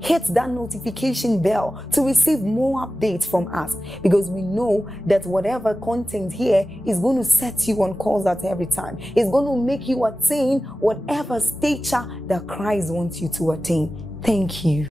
hit that notification bell to receive more updates from us because we know that whatever content here is going to set you on course at every time. It's going to make you attain whatever stature that Christ wants you to attain. Thank you.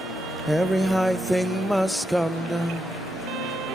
Every high thing must come down.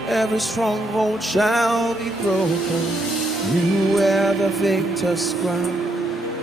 Every stronghold shall be broken. You wear the victor's crown.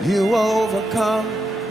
You overcome.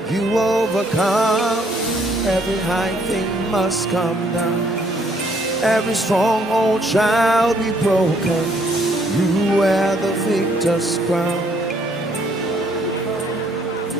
You overcome. Every high thing must come down. Every stronghold shall be broken. You wear the victor's crown.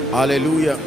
Hallelujah.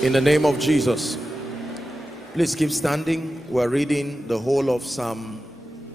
In the name of Jesus. Please keep standing. We're reading the whole of Psalm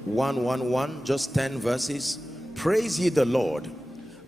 111, just 10 verses. Praise ye the Lord.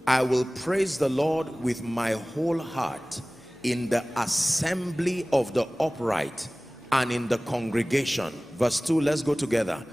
I will praise the Lord with my whole heart in the assembly of the upright and in the congregation. Verse 2, let's go together.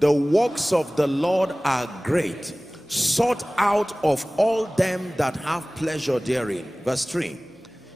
The works of the Lord are great, sought out of all them that have pleasure therein. Verse 3,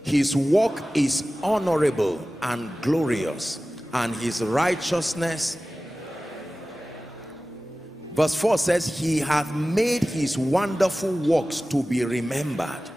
his work is honorable and glorious, and his righteousness. Verse 4 says, He hath made his wonderful works to be remembered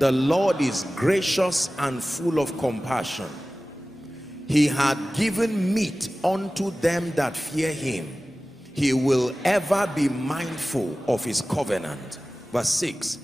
the Lord is gracious and full of compassion. He had given meat unto them that fear him. He will ever be mindful of his covenant. Verse 6.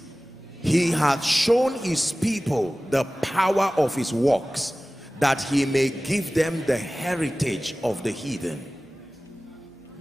He hath shown his people the power of his works, that he may give them the heritage of the heathen.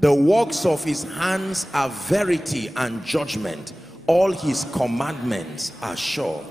The works of his hands are verity and judgment. All his commandments are sure.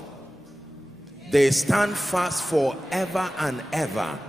They stand fast forever and ever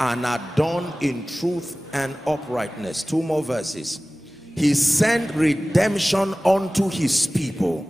and are done in truth and uprightness. Two more verses. He sent redemption unto his people.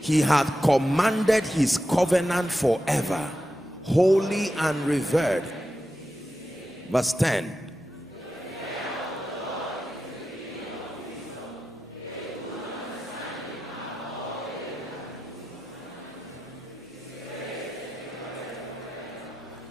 He hath commanded his covenant forever, holy and revered. Verse 10.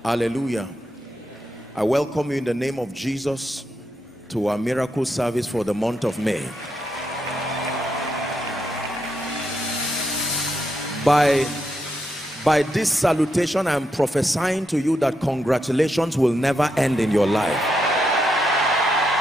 Hallelujah. I welcome you in the name of Jesus to our miracle service for the month of May. By, by this salutation, I'm prophesying to you that congratulations will never end in your life.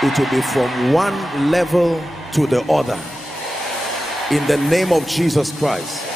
It will be from one level to the other. In the name of Jesus Christ.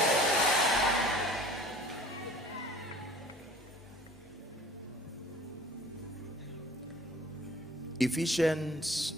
Ephesians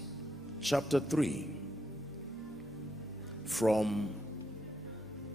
chapter 3 from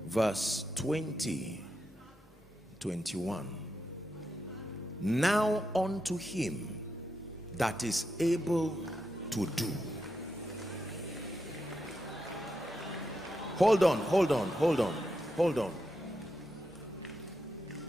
verse 20 21 now unto him that is able to do. Hold on hold on hold on hold on.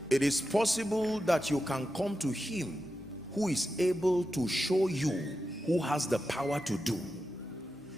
It is possible that you can come to him who is able to show you who has the power to do.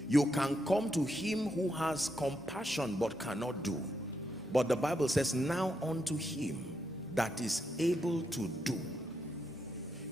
You can come to him who has compassion but cannot do. But the Bible says, now unto him that is able to do.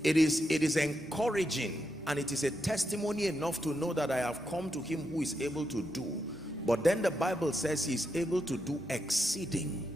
It is, it is encouraging and it is a testimony enough to know that I have come to him who is able to do. But then the Bible says he is able to do exceeding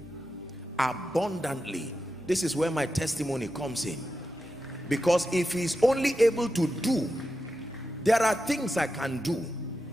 abundantly. This is where my testimony comes in. Because if he's only able to do there are things I can do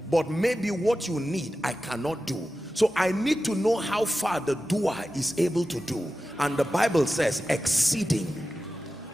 but maybe what you need I cannot do. So I need to know how far the doer is able to do. And the Bible says exceeding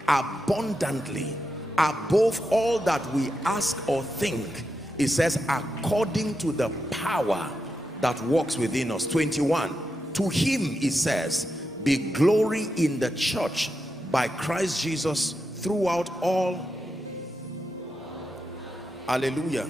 abundantly above all that we ask or think. It says according to the power that works within us. 21 to him it says be glory in the church by Christ Jesus throughout all hallelujah.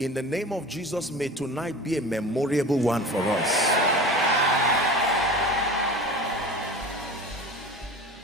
In the name of Jesus may tonight be a memorable one for us.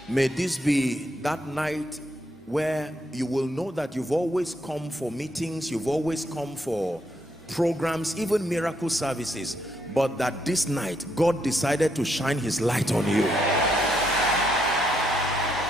May this be that night where you will know that you've always come for meetings you've always come for programs even miracle services but that this night God decided to shine his light on you.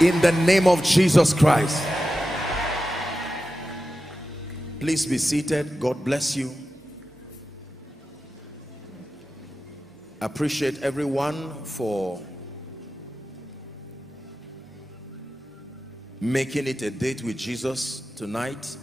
In the name of Jesus Christ please be seated. God bless you. Appreciate everyone for making it a date with Jesus tonight.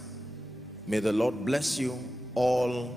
May the Lord bless you all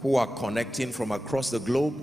who are connecting from across the globe.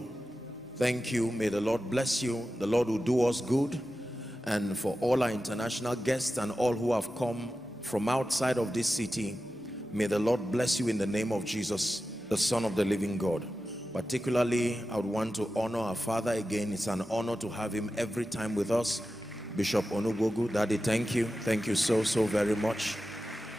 Thank you. May the lord bless you. The lord will do us good. And for all our international guests and all who have come from outside of this city may the lord bless you in the name of jesus the son of the living god. Particularly i would want to honor our father again. It's an honor to have him every time with us. Bishop onugogu daddy thank you. Thank you so so very much.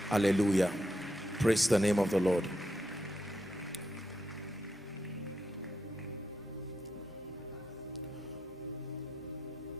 Hallelujah. Praise the name of the lord.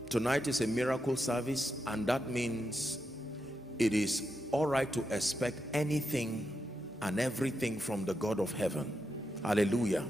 Tonight is a miracle service and that means it is all right to expect anything and everything from the God of heaven. Hallelujah.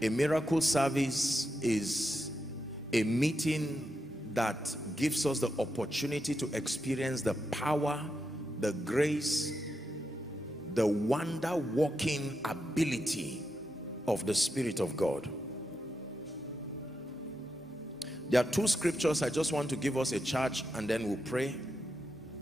A miracle service is a meeting that gives us the opportunity to experience the power, the grace, the wonder working ability of the Spirit of God. There are two scriptures I just want to give us a charge and then we'll pray.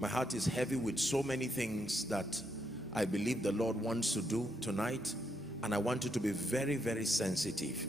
My heart is heavy with so many things that I believe the Lord wants to do tonight and I want you to be very, very sensitive.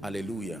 Hallelujah.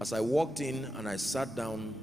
As I walked in and I sat down,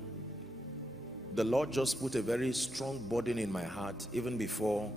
the Lord just put a very strong burden in my heart even before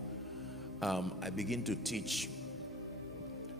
um, I begin to teach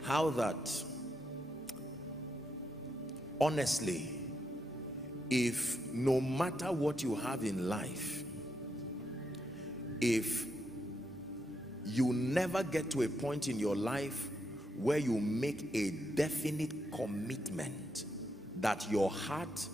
how that honestly, if no matter what you have in life, if you never get to a point in your life where you make a definite commitment that your heart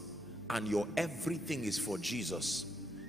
and your everything is for Jesus.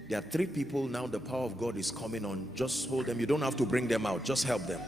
There are three people now the power of God is coming on. Just hold them. You don't have to bring them out. Just help them.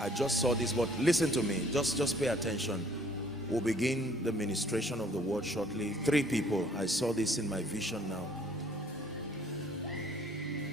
I just saw this, but listen to me. Just, just pay attention. We'll begin the ministration of the word shortly. Three people. I saw this in my vision now.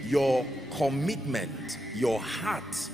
Your commitment, your heart.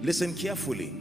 Listen carefully.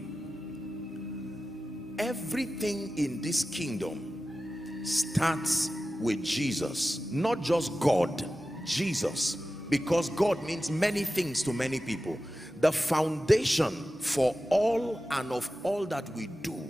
Everything in this kingdom starts with Jesus. Not just God, Jesus. Because God means many things to many people. The foundation for all and of all that we do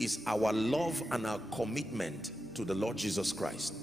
is our love and our commitment to the Lord Jesus Christ.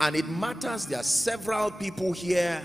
And it matters, there are several people here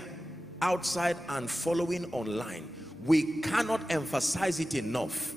outside and following online. We cannot emphasize it enough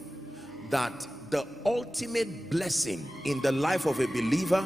that the ultimate blessing in the life of a believer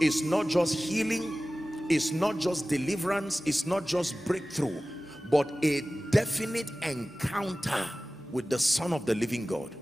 is not just healing, it's not just deliverance, it's not just breakthrough, but a definite encounter with the Son of the living God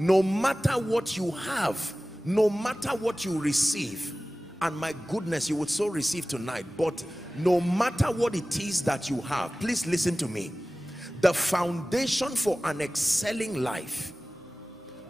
no matter what you have no matter what you receive and my goodness you would so receive tonight but no matter what it is that you have please listen to me. The foundation for an excelling life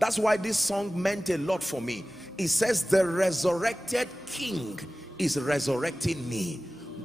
that's why this song meant a lot for me. It says the resurrected king is resurrecting me.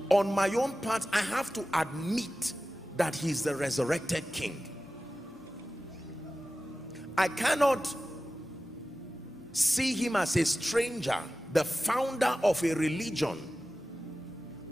On my own part i have to admit that he's the resurrected king I cannot see him as a stranger, the founder of a religion,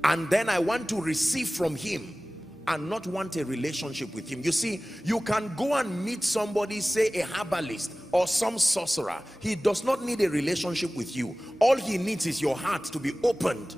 and then I want to receive from him and not want a relationship with him. You see, you can go and meet somebody, say a herbalist or some sorcerer. He does not need a relationship with you. All he needs is your heart to be opened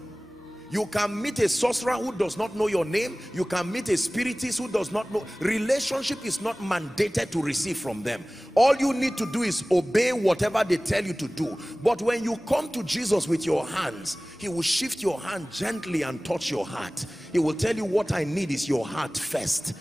you can meet a sorcerer who does not know your name. You can meet a spiritist who does not know. Relationship is not mandated to receive from them. All you need to do is obey whatever they tell you to do. But when you come to Jesus with your hands, he will shift your hand gently and touch your heart. He will tell you what I need is your heart first.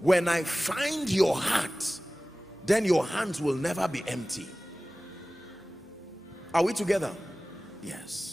When I find your heart, then your hands will never be empty. Are we together? Yes.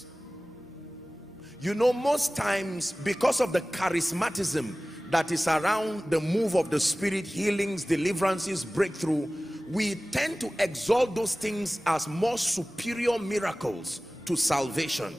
You know, most times, because of the charismatism that is around the move of the Spirit, healings, deliverances, breakthrough, we tend to exalt those things as more superior miracles to salvation.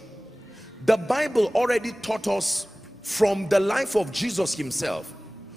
The Bible already taught us from the life of Jesus himself.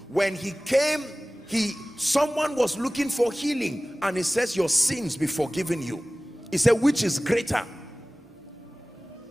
When he came, he someone was looking for healing and he says, your sins be forgiven you. He said, which is greater?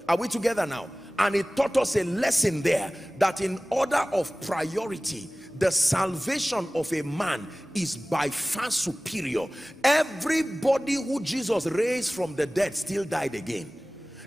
Are we together now? And it taught us a lesson there that in order of priority the salvation of a man is by far superior. Everybody who jesus raised from the dead still died again.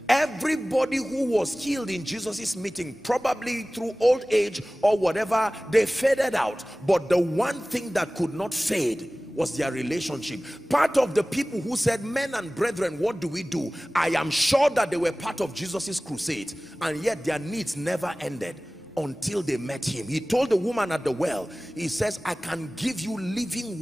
Everybody who was healed in jesus's meeting probably through old age or whatever they faded out. But the one thing that could not fade was their relationship. Part of the people who said men and brethren what do we do? I am sure that they were part of jesus's crusade and yet their needs never ended until they met him. He told the woman at the well he says i can give you living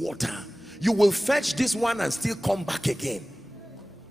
water. You will fetch this one and still come back again.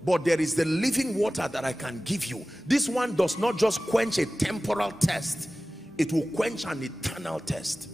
But there is the living water that i can give you. This one does not just quench a temporal test it will quench an eternal test.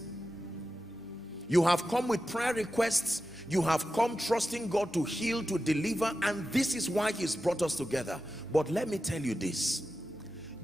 You have come with prayer requests you have come trusting God to heal, to deliver, and this is why he's brought us together. But let me tell you this.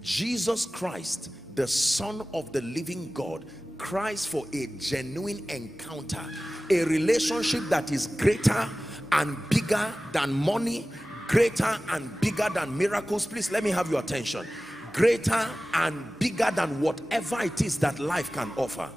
Jesus Christ, the Son of the living God, cries for a genuine encounter, a relationship that is greater and bigger than money, greater and bigger than miracles. Please let me have your attention. Greater and bigger than whatever it is that life can offer.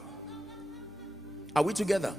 Are we together?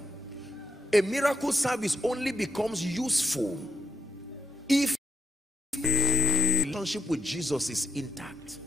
A miracle service only becomes useful if relationship with Jesus is intact.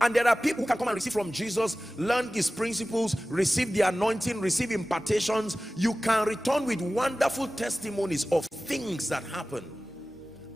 And there are people who can come and receive from Jesus, learn his principles, receive the anointing, receive impartations. You can return with wonderful testimonies of things that happen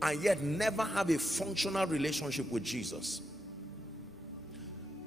and yet never have a functional relationship with Jesus.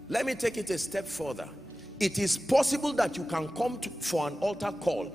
Let me take it a step further. It is possible that you can come to, for an altar call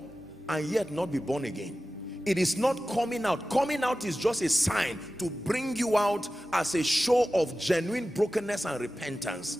and yet not be born again. It is not coming out. Coming out is just a sign to bring you out as a show of genuine brokenness and repentance.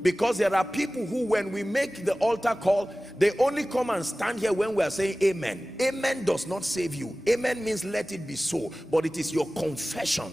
Because there are people who when we make the altar call, they only come and stand here when we are saying amen. Amen does not save you. Amen means let it be so. But it is your confession.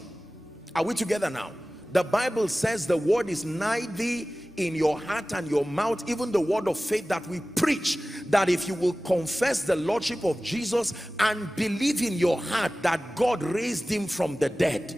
Are we together now? The Bible says the word is nigh thee in your heart and your mouth, even the word of faith that we preach, that if you will confess the Lordship of Jesus and believe in your heart that God raised him from the dead,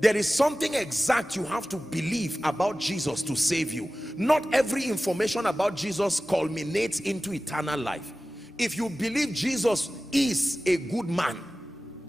there is something exact you have to believe about Jesus to save you. Not every information about Jesus culminates into eternal life. If you believe Jesus is a good man,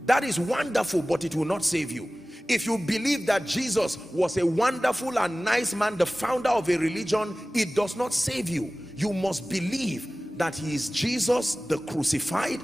that is wonderful, but it will not save you if you believe that Jesus was a wonderful and nice man, the founder of a religion, it does not save you. You must believe that he is Jesus, the crucified,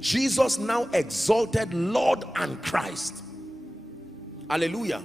Jesus now exalted Lord and Christ. Hallelujah.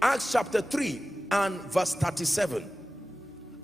Acts chapter 3 and verse 37.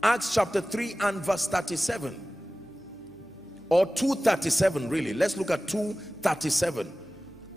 Acts chapter 3 and verse 37. Or 237 really. Let's look at 237.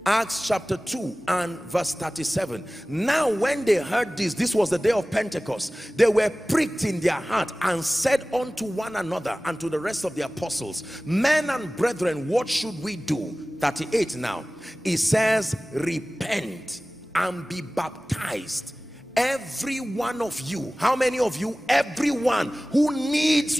Acts chapter 2 and verse 37. Now when they heard this, this was the day of Pentecost, they were pricked in their heart and said unto one another and to the rest of the apostles, Men and brethren, what should we do? 38 now. He says, repent and be baptized every one of you how many of you everyone who needs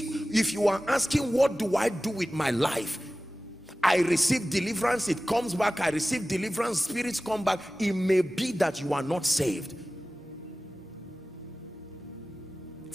if you are asking what do i do with my life I receive deliverance, it comes back. I receive deliverance, spirits come back. It may be that you are not saved.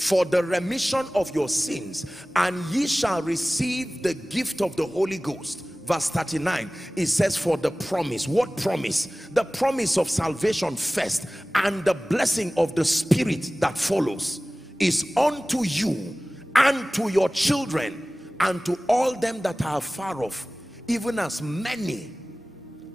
for the remission of your sins and ye shall receive the gift of the Holy Ghost verse 39 it says for the promise what promise the promise of salvation first and the blessing of the spirit that follows is unto you and to your children and to all them that are far off even as many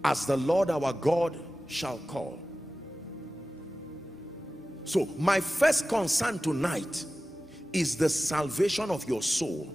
as the Lord our God shall call so my first concern tonight is the salvation of your soul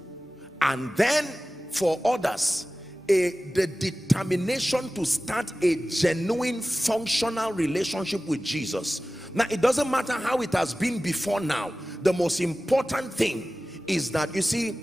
and then for others a, the determination to start a genuine functional relationship with Jesus. Now, it doesn't matter how it has been before now. The most important thing is that, you see,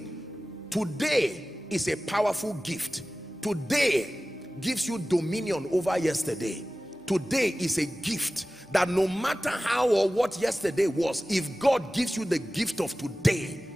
today is a powerful gift. Today gives you dominion over yesterday. Today is a gift that no matter how or what yesterday was, if God gives you the gift of today,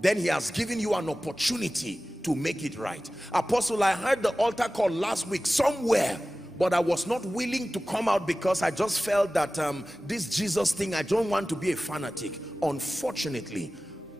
then he has given you an opportunity to make it right. Apostle, I heard the altar call last week somewhere, but I was not willing to come out because I just felt that um, this Jesus thing, I don't want to be a fanatic. Unfortunately,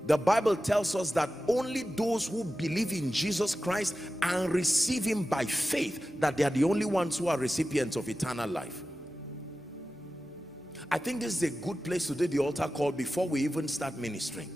the Bible tells us that only those who believe in Jesus Christ and receive him by faith, that they are the only ones who are recipients of eternal life. I think this is a good place to do the altar call before we even start ministering.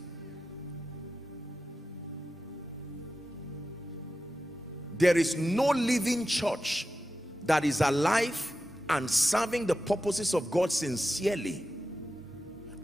There is no living church that is alive and serving the purposes of God sincerely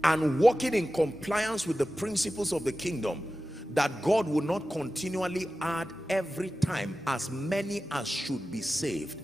and working in compliance with the principles of the kingdom that God will not continually add every time as many as should be saved.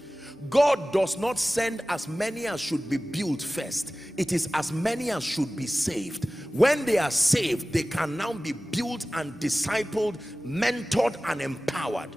God does not send as many as should be built first. It is as many as should be saved. When they are saved, they can now be built and discipled, mentored and empowered.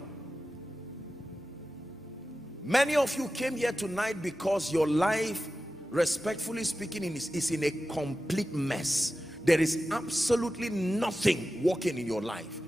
Many of you came here tonight because your life, respectfully speaking, is, is in a complete mess. There is absolutely nothing working in your life.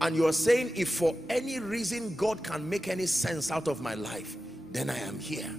And you're saying, if for any reason God can make any sense out of my life, then I am here.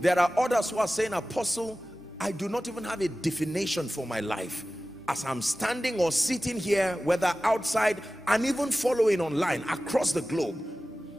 There are others who are saying, Apostle, I do not even have a definition for my life. As I'm standing or sitting here, whether outside and even following online across the globe,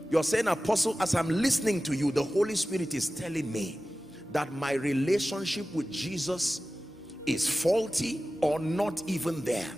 you're saying, Apostle, as I'm listening to you, the Holy Spirit is telling me that my relationship with Jesus is faulty or not even there.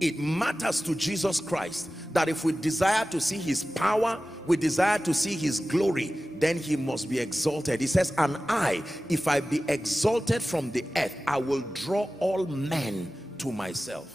It matters to Jesus Christ that if we desire to see his power, we desire to see his glory, then he must be exalted. He says, and I, if I be exalted from the earth, I will draw all men to myself.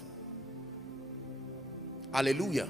Hallelujah.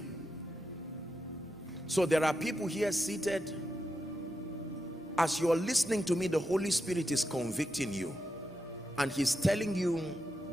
So there are people here seated. As you're listening to me, the Holy Spirit is convicting you. And he's telling you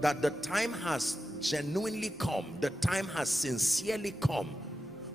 that the time has genuinely come. The time has sincerely come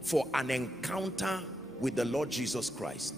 for an encounter with the Lord Jesus Christ.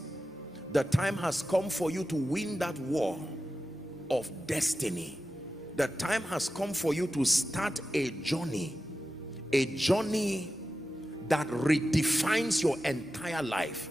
The time has come for you to win that war of destiny. The time has come for you to start a journey. A journey that redefines your entire life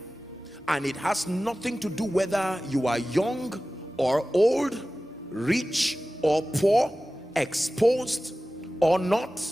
and it has nothing to do whether you are young or old rich or poor exposed or not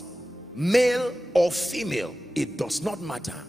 male or female. It does not matter.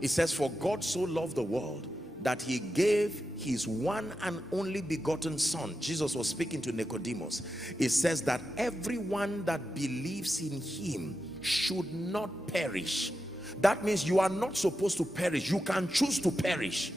It says for God so loved the world that he gave his one and only begotten son. Jesus was speaking to Nicodemus. It says that everyone that believes in him should not perish. That means you are not supposed to perish. You can choose to perish,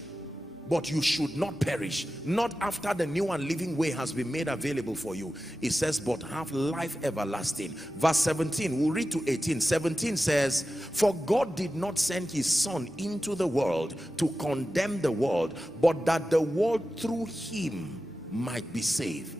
but you should not perish. Not after the new and living way has been made available for you. It says, but have life everlasting. Verse 17, we'll read to 18. 17 says, for God did not send his son into the world to condemn the world, but that the world through him might be saved.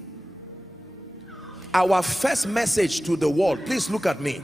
Our first message to the world, please look at me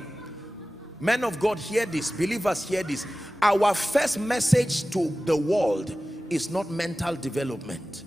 men of God hear this believers hear this our first message to the world is not mental development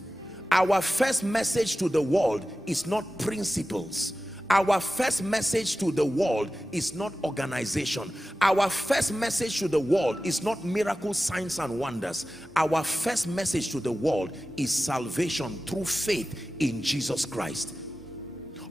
our first message to the world is not principles Our first message to the world is not organization. Our first message to the world is not miracle signs and wonders. Our first message to the world is salvation through faith in Jesus Christ.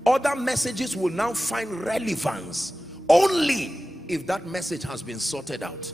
Other messages will now find relevance only if that message has been sorted out.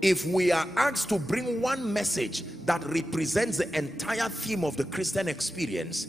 If we are asked to bring one message that represents the entire theme of the Christian experience,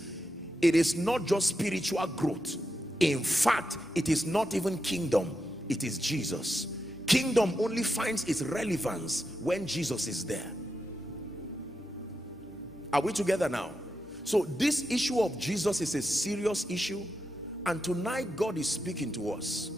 it is not just spiritual growth. In fact it is not even kingdom it is jesus. Kingdom only finds its relevance when jesus is there. Are we together now? So this issue of jesus is a serious issue and tonight god is speaking to us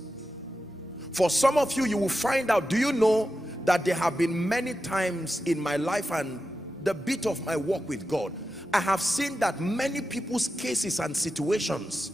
for some of you you will find out do you know that there have been many times in my life and the bit of my work with god I have seen that many people's cases and situations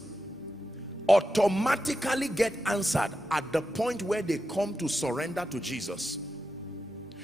automatically get answered at the point where they come to surrender to Jesus.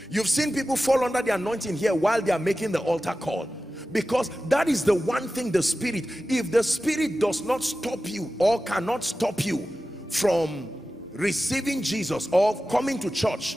You've seen people fall under the anointing here while they are making the altar call because that is the one thing the spirit if the spirit does not stop you or cannot stop you from receiving Jesus or coming to church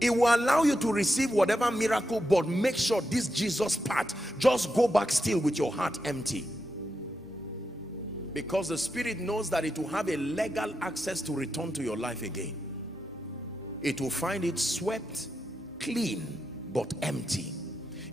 it will allow you to receive whatever miracle but make sure this jesus part just go back still with your heart empty. Because the spirit knows that it will have a legal access to return to your life again. It will find it swept clean but empty.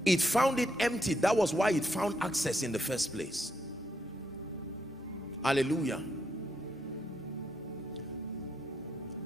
It found it empty. That was why it found access in the first place. Hallelujah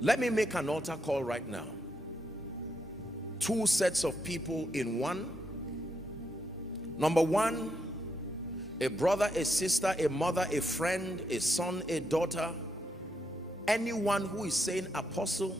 let me make an altar call right now. Two sets of people in one. Number one a brother a sister a mother a friend a son a daughter. Anyone who is saying apostle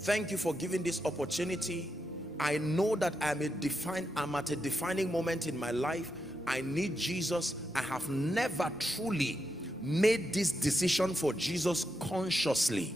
thank you for giving this opportunity. I know that i'm a define i'm at a defining moment in my life. I need jesus. I have never truly made this decision for jesus consciously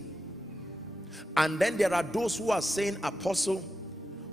and then there are those who are saying apostle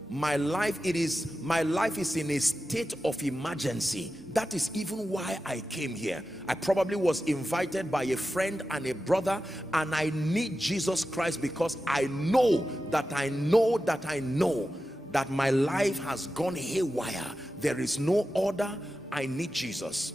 my life it is my life is in a state of emergency. That is even why i came here. I probably was invited by a friend and a brother and i need jesus christ because i know that i know that i know that my life has gone haywire. There is no order. I need jesus.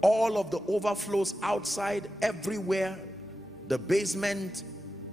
All of the overflows outside everywhere the basement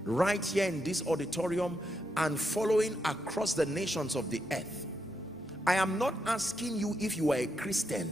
right here in this auditorium and following across the nations of the earth. I am not asking you if you are a Christian.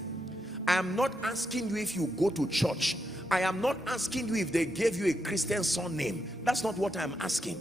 I am not asking you if you go to church. I am not asking you if they gave you a Christian surname that's not what I'm asking.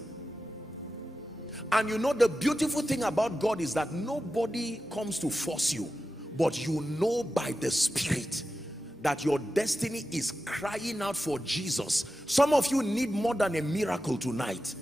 And you know the beautiful thing about God is that nobody comes to force you but you know by the spirit that your destiny is crying out for Jesus some of you need more than a miracle tonight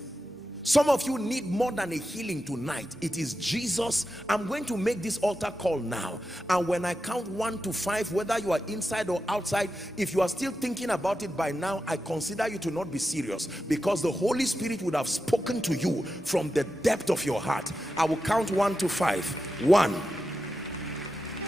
some of you need more than a healing tonight. It is Jesus. I'm going to make this altar call now. And when I count one to five, whether you are inside or outside, if you are still thinking about it by now, I consider you to not be serious because the Holy Spirit would have spoken to you from the depth of your heart. I will count one to five. One.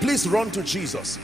Please run to Jesus.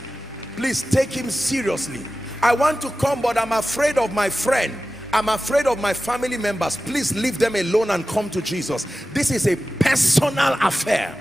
Please take him seriously. I want to come, but I'm afraid of my friend. I'm afraid of my family members. Please leave them alone and come to Jesus. This is a personal affair.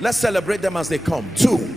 Let's celebrate them as they come. Two.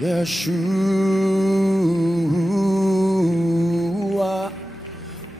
Yeshua.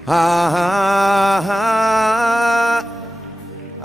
Ah, ah,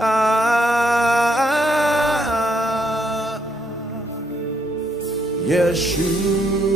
ah, ah, Yeshua.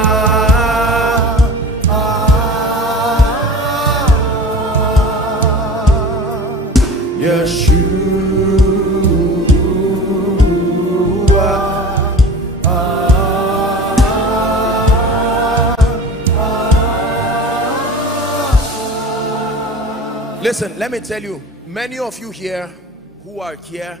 Listen, let me tell you, many of you here who are here,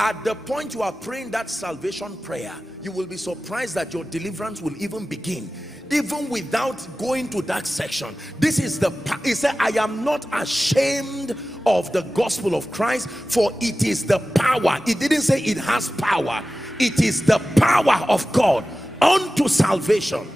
at the point you are praying that salvation prayer, you will be surprised that your deliverance will even begin even without going to that section. This is the he said i am not ashamed of the gospel of christ for it is the power. It didn't say it has power. It is the power of god unto salvation.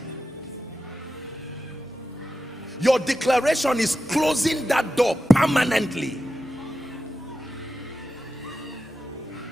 Your declaration is closing that door permanently.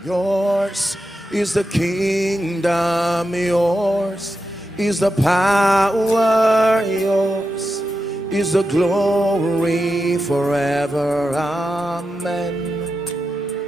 Yours is the kingdom yours is the power yours is the glory forever. Amen.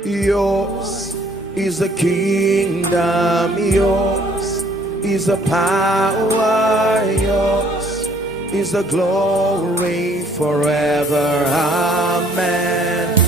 Yours is the kingdom yours is the power yours is the glory forever. Amen.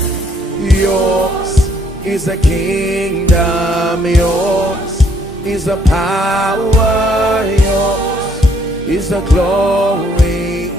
Yours is the kingdom. Yours is the power, yours is the glory.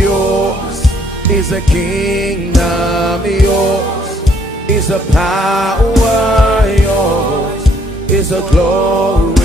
Yours is the kingdom, yours is the power, yours is the glory.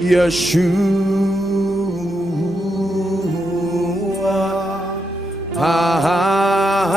Yeshua. Ah, ah,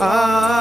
ah.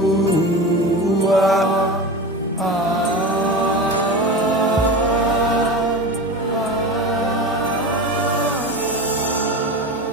Yeshua.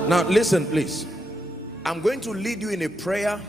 Now listen please. I'm going to lead you in a prayer.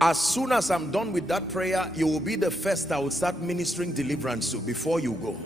As soon as I'm done with that prayer, you will be the first I will start ministering deliverance to before you go.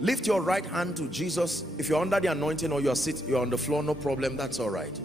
Lift your right hand to Jesus. If you're under the anointing or you're, sit, you're on the floor, no problem, that's all right.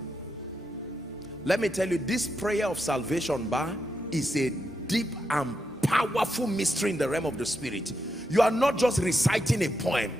Let me tell you, this prayer of salvation bar is a deep and powerful mystery in the realm of the spirit. You are not just reciting a poem,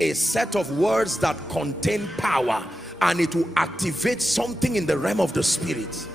a set of words that contain power and it will activate something in the realm of the spirit.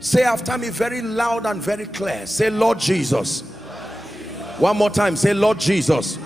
Say after me very loud and very clear. Say, Lord Jesus. One more time. Say, Lord Jesus.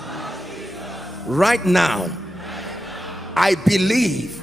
Right now, I believe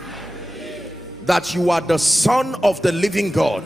that you are the son of the living God.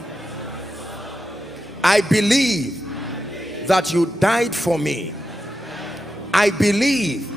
I believe that you died for me. I believe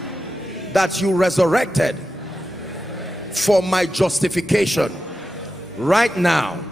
that you resurrected for my justification. Right now,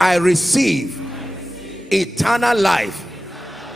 I receive eternal life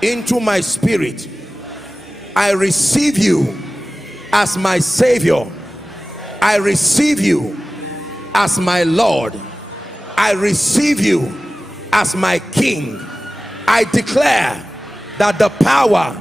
into my spirit. I receive you as my savior I receive you as my Lord. I receive you as my King. I declare that the power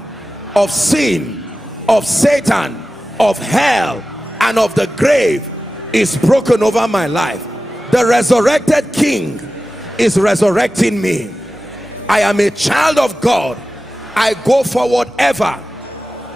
of sin, of Satan, of hell, and of the grave is broken over my life. The resurrected King is resurrecting me. I am a child of God. I go forward ever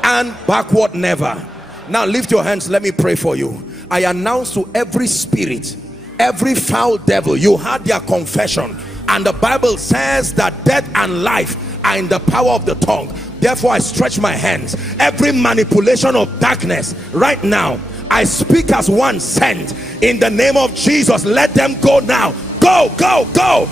and backward never. Now lift your hands. Let me pray for you. I announce to every spirit, every foul devil, you had their confession. And the Bible says that death and life are in the power of the tongue. Therefore, I stretch my hands. Every manipulation of darkness right now, I speak as one sent in the name of Jesus. Let them go now. Go, go, go.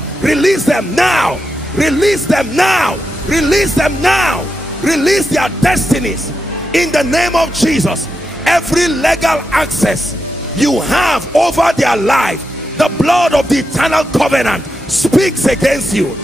Release them now. Release them now. Release them now. Release their destinies in the name of Jesus every legal access you have over their life the blood of the eternal covenant speaks against you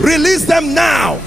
release them now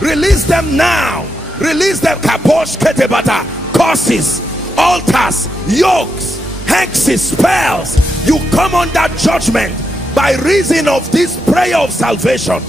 release them now release them kaposh ketebata curses altars yokes hexes spells you come under judgment by reason of this prayer of salvation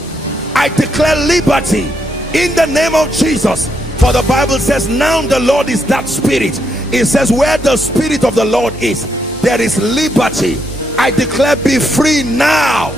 i declare liberty in the name of jesus for the Bible says, now the Lord is that spirit. It says, where the spirit of the Lord is, there is liberty. I declare, be free now.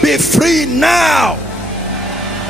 Be free now.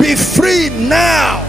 Be free now.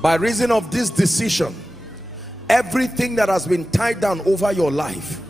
by reason of this decision everything that has been tied down over your life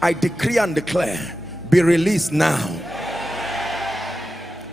I decree and declare be released now.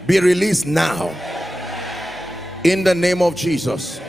Be released now. In the name of Jesus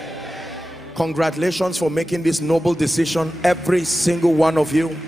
congratulations for making this noble decision. Every single one of you.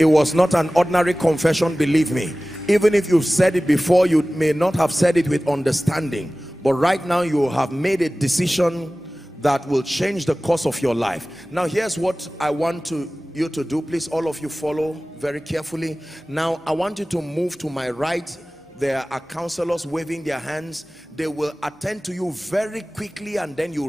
It was not an ordinary confession believe me. Even if you've said it before you may not have said it with understanding. But right now you have made a decision that will change the course of your life. Now here's what i want to you to do. Please all of you follow very carefully. Now i want you to move to my right there are counselors waving their hands. They will attend to you very quickly and then you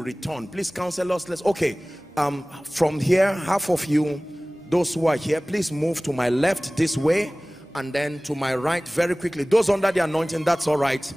return. Please counselors let's okay um from here half of you those who are here please move to my left this way and then to my right very quickly. Those under the anointing that's all right.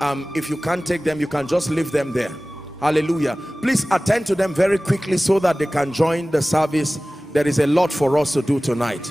Um if you can't take them you can just leave them there. Hallelujah. Please attend to them very quickly so that they can join the service. There is a lot for us to do tonight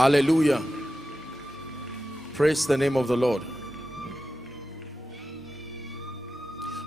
hallelujah. Praise the name of the lord.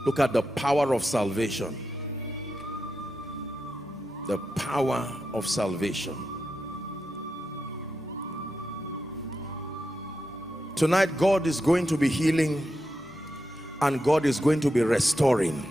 Look at the power of salvation. The power of salvation. Tonight God is going to be healing and God is going to be restoring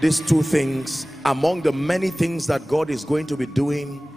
these two things. Among the many things that God is going to be doing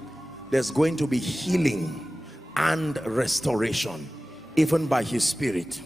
there's going to be healing and restoration even by his spirit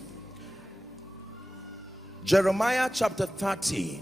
Jeremiah chapter 30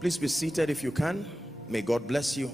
please be seated if you can may God bless you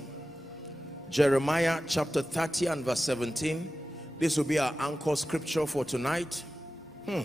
Jeremiah chapter 30 and verse 17 this will be our anchor scripture for tonight. Hmm.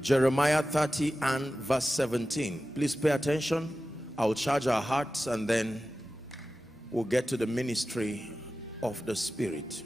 Jeremiah 30 and verse 17. Please pay attention. I'll charge our hearts and then we'll get to the ministry of the Spirit.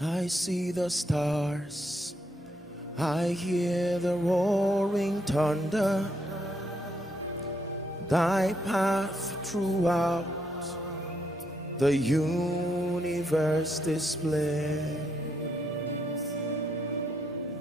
I see the stars, I hear the roaring thunder, thy path throughout the universe displays.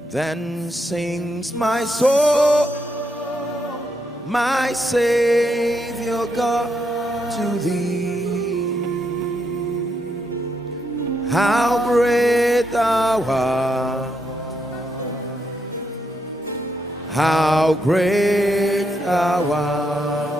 Then sings my soul, my Savior God, to thee. How great thou art. How great thou art.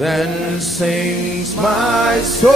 Then sings my soul,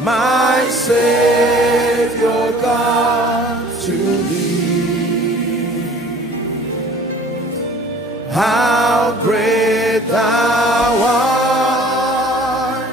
my Savior God to thee. How great thou art.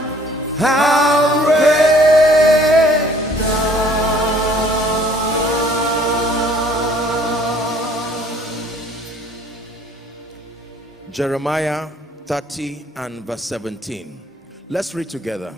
How great thou art. Jeremiah 30 and verse 17. Let's read together.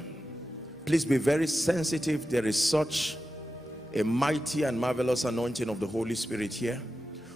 Please be very sensitive. There is such a mighty and marvelous anointing of the Holy Spirit here.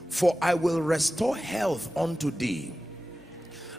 For I will restore health unto thee,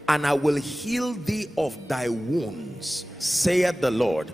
and I will heal thee of thy wounds, saith the Lord,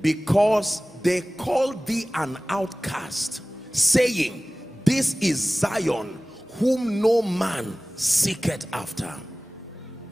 because they called thee an outcast, saying, This is Zion, whom no man seeketh after.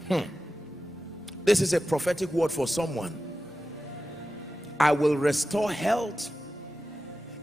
Hmm. This is a prophetic word for someone. I will restore health.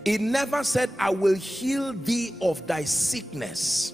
It never said, I will heal thee of thy sickness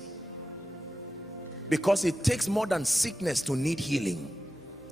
because it takes more than sickness to need healing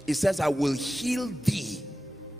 it says i will heal thee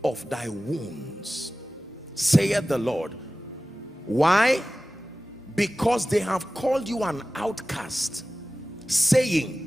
of thy wounds saith the lord why because they have called you an outcast saying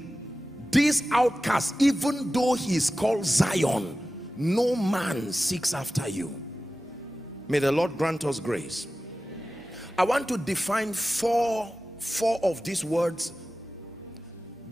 this outcast even though he is called zion no man seeks after you. May the lord grant us grace. I want to define four four of these words.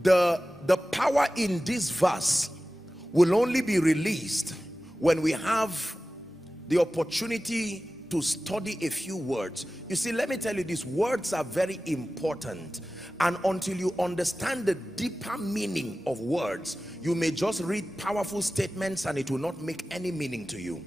The the power in this verse will only be released when we have the opportunity to study a few words. You see, let me tell you, these words are very important. And until you understand the deeper meaning of words, you may just read powerful statements and it will not make any meaning to you.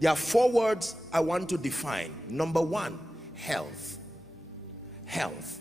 There are four words I want to define. Number one, health. Health.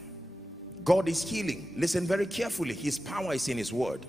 God is healing. Listen very carefully. His power is in his word.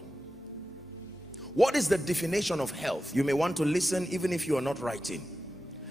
What is the definition of health? You may want to listen even if you are not writing.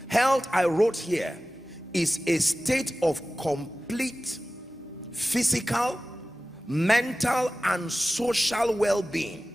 Health, I wrote here, is a state of complete physical, mental, and social well-being.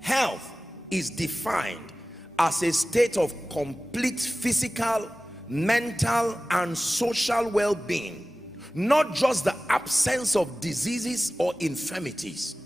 Health is defined as a state of complete physical, mental, and social well-being. Not just the absence of diseases or infirmities.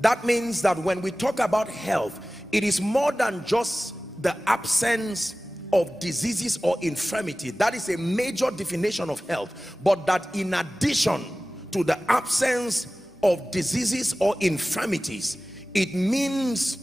That means that when we talk about health, it is more than just the absence of diseases or infirmity. That is a major definition of health. But that in addition to the absence of diseases or infirmities it means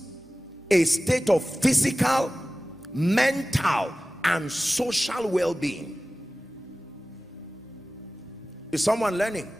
a state of physical mental and social well-being. Is someone learning?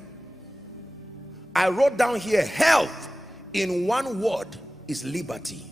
I wrote down here health in one word is liberty.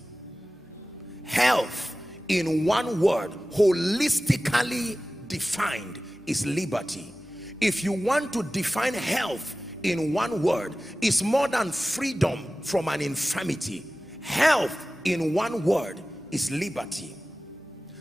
Health in one word holistically defined is liberty. If you want to define health in one word it's more than freedom from an infirmity. Health in one word is liberty.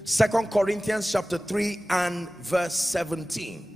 Second corinthians chapter 3 and verse 17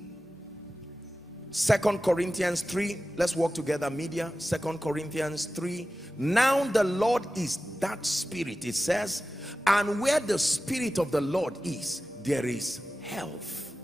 second corinthians 3 let's walk together media. Second corinthians 3 now the lord is that spirit it says and where the spirit of the lord is there is health.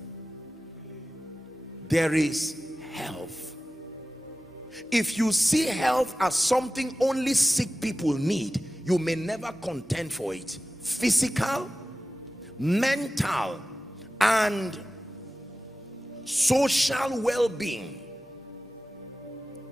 There is health. If you see health as something only sick people need you may never contend for it. Physical mental and social well-being.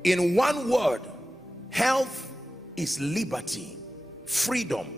In one word health is liberty freedom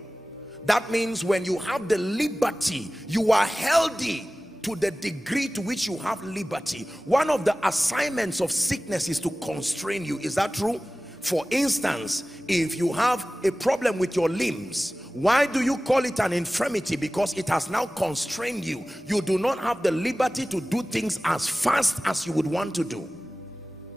that means when you have the liberty you are healthy to the degree to which you have liberty. One of the assignments of sickness is to constrain you. Is that true? For instance if you have a problem with your limbs why do you call it an infirmity? Because it has now constrained you. You do not have the liberty to do things as fast as you would want to do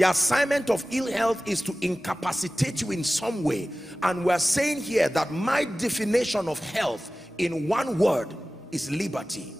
the assignment of ill health is to incapacitate you in some way. And we're saying here that my definition of health in one word is liberty.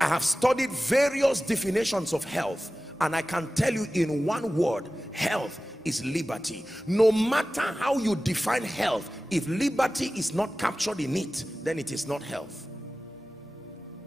I have studied various definitions of health and I can tell you in one word health is liberty. No matter how you define health if liberty is not captured in it then it is not health.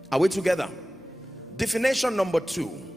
Are we together? Definition number two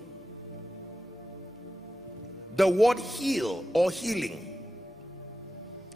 the word heal or healing.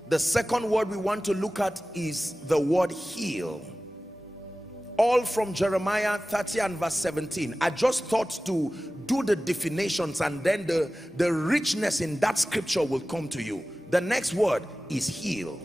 The second word we want to look at is the word heal. All from Jeremiah 30 and verse 17 I just thought to do the definitions and then the the richness in that scripture will come to you. The next word is heal.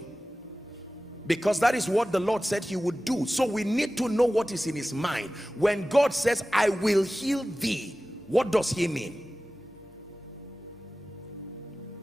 Because that is what the Lord said he would do. So we need to know what is in his mind. When God says I will heal thee what does he mean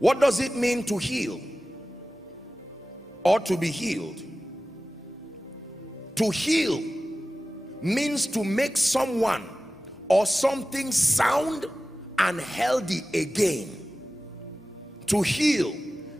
what does it mean to heal or to be healed? To heal means to make someone or something sound and healthy again. To heal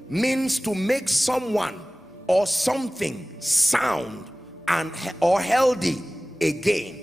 means to make someone or something sound and or healthy again.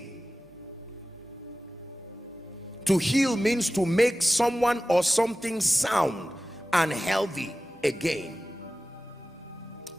To heal means to make someone or something sound and healthy again.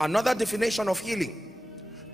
Another definition of healing.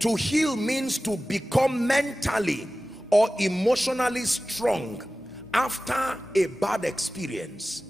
To heal means to become mentally or emotionally strong after a bad experience.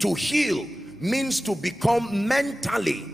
To heal means to become mentally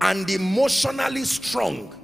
and emotionally strong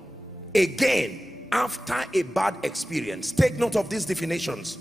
again after a bad experience. Take note of these definitions.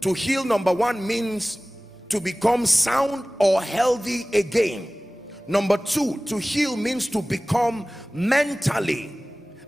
To heal number one means to become sound or healthy again Number two, to heal means to become mentally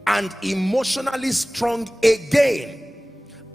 and emotionally strong again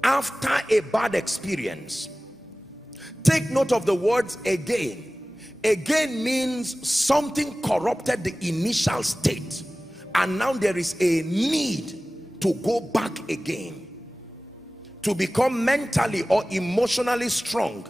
after a bad experience. Take note of the words again. Again means something corrupted the initial state and now there is a need to go back again. To become mentally or emotionally strong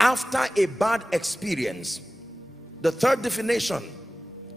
after a bad experience. The third definition,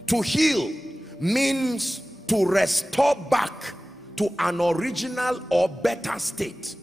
to heal means to restore back to an original or better state.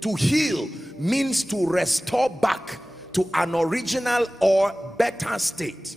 To heal means to restore back to an original or better state.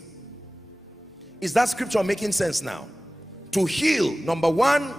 Is that scripture making sense now? To heal, number one,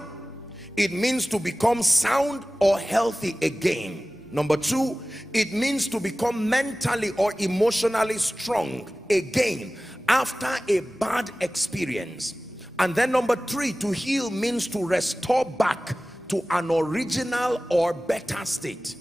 it means to become sound or healthy again. Number two, it means to become mentally or emotionally strong again after a bad experience. And then number three, to heal means to restore back to an original or better state.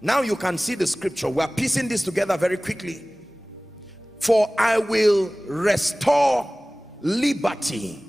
Now you can see the scripture. We're piecing this together very quickly. For I will restore liberty.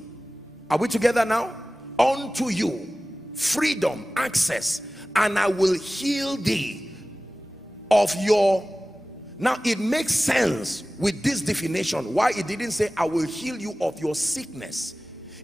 Are we together now? Unto you freedom, access, and I will heal thee of your now it makes sense with this definition why it didn't say I will heal you of your sickness.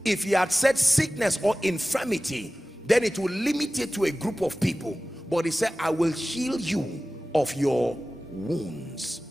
If he had said sickness or infirmity then it will limit it to a group of people. But he said I will heal you of your wounds.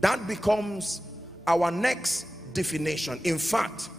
That becomes our next definition. In fact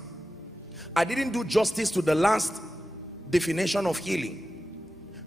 I didn't do justice to the last definition of healing.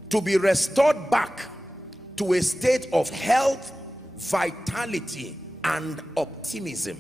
To be restored back to a state of health vitality and optimism.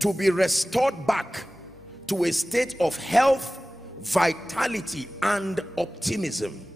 To be restored back to a state of health vitality and optimism.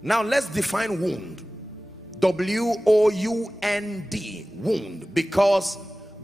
Now let's define wound. W-o-u-n-d wound. Because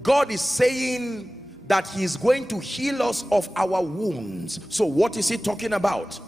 god is saying that he is going to heal us of our wounds. So what is he talking about?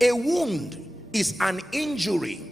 A wound is an injury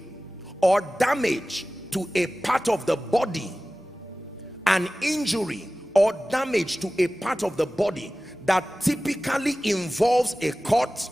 or damage to a part of the body an injury or damage to a part of the body that typically involves a cut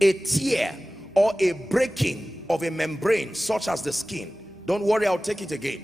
a tear or a breaking of a membrane such as the skin don't worry i'll take it again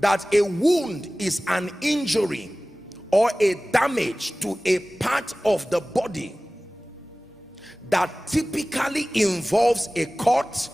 that a wound is an injury or a damage to a part of the body that typically involves a cut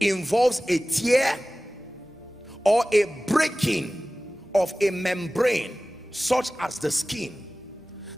involves a tear or a breaking of a membrane such as the skin.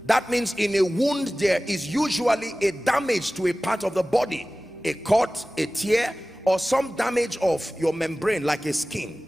That means in a wound there is usually a damage to a part of the body a cut a tear or some damage of your membrane like a skin.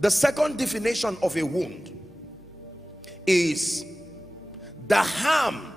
The second definition of a wound is the harm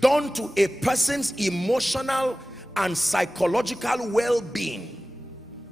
done to a person's emotional and psychological well-being.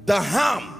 The harm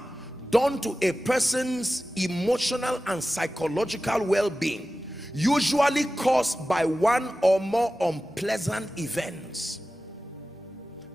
done to a person's emotional and psychological well-being usually caused by one or more unpleasant events.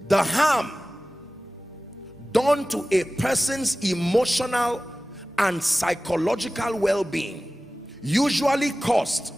The harm done to a person's emotional and psychological well-being usually caused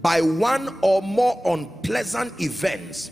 by one or more unpleasant events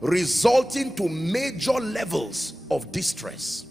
resulting to major levels of distress.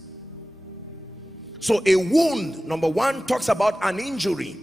So a wound number one talks about an injury.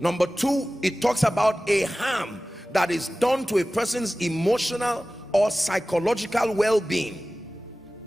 Number two it talks about a harm that is done to a person's emotional or psychological well-being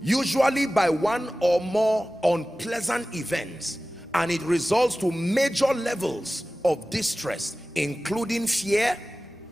usually by one or more unpleasant events and it results to major levels of distress including fear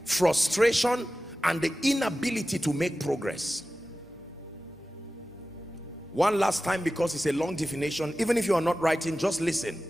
frustration and the inability to make progress. One last time because it's a long definition even if you are not writing just listen.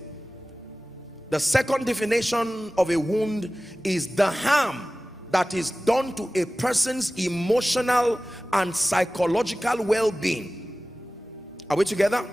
The second definition of a wound is the harm that is done to a person's emotional and psychological well-being. Are we together?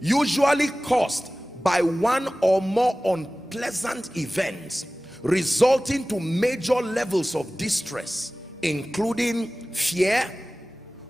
Usually caused by one or more unpleasant events resulting to major levels of distress including fear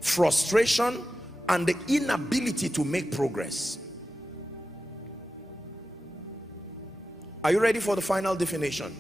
frustration and the inability to make progress are you ready for the final definition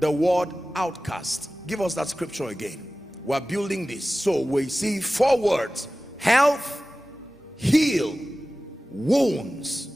the word outcast. Give us that scripture again. We're building this. So we see four words. Health, heal, wounds,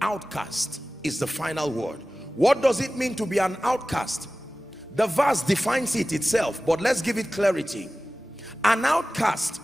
outcast is the final word. What does it mean to be an outcast? The verse defines it itself, but let's give it clarity. An outcast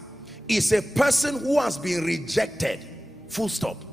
is a person who has been rejected, full stop.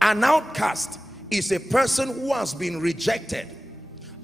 An outcast is a person who has been rejected.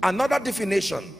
Another definition,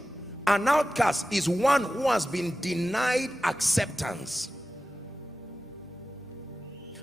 an outcast is one who has been denied acceptance.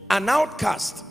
An outcast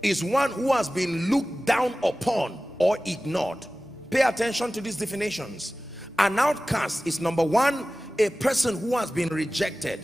is one who has been looked down upon or ignored. Pay attention to these definitions. An outcast is number one, a person who has been rejected.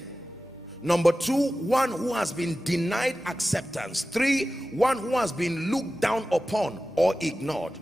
Number two, one who has been denied acceptance. Three, one who has been looked down upon or ignored.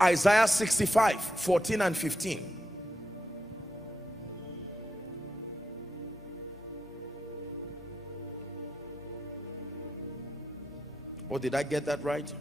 Isaiah 65, 14 and 15. Or did I get that right?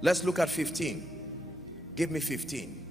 Let's look at 15. Give me 15.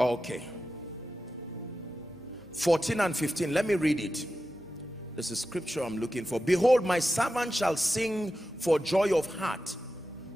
Okay. 14 and 15. Let me read it. This is scripture I'm looking for. Behold, my servant shall sing for joy of heart,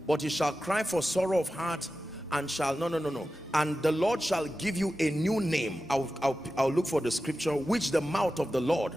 but he shall cry for sorrow of heart and shall, no, no, no, no. And the Lord shall give you a new name. I'll, I'll, I'll look for the scripture, which the mouth of the Lord.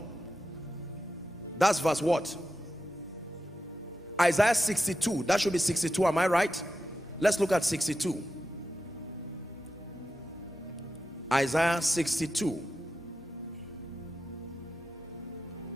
That's verse what? Isaiah 62. That should be 62. Am I right? Let's look at 62. Isaiah 62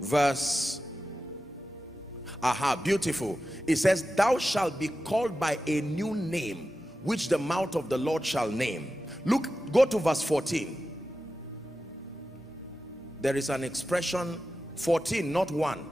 verse aha beautiful it says thou shalt be called by a new name which the mouth of the Lord shall name look go to verse 14 there is an expression 14 not 1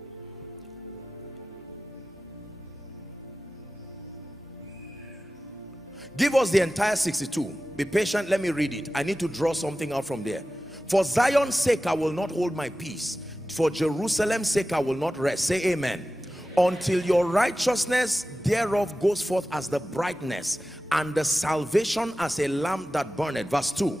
Give us the entire 62. Be patient. Let me read it. I need to draw something out from there. For Zion's sake, I will not hold my peace. For Jerusalem's sake, I will not rest. Say amen. Until your righteousness thereof goes forth as the brightness and the salvation as a lamp that burneth. Verse 2.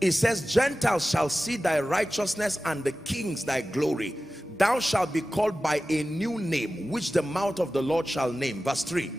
It says, Gentiles shall see thy righteousness and the kings thy glory. Thou shalt be called by a new name, which the mouth of the Lord shall name. Verse 3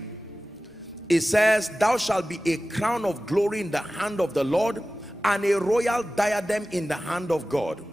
it says thou shalt be a crown of glory in the hand of the Lord and a royal diadem in the hand of God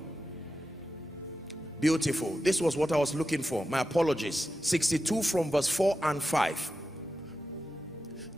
beautiful. This was what I was looking for. My apologies. 62 from verse 4 and 5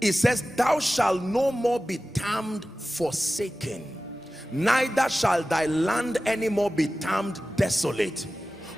it says thou shalt no more be termed forsaken neither shall thy land anymore be termed desolate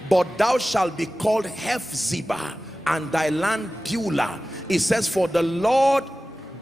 but thou shalt be called Hephzibah and thy land Beulah. It says for the Lord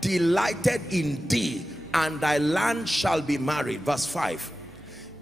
delighted in thee and thy land shall be married. Verse 5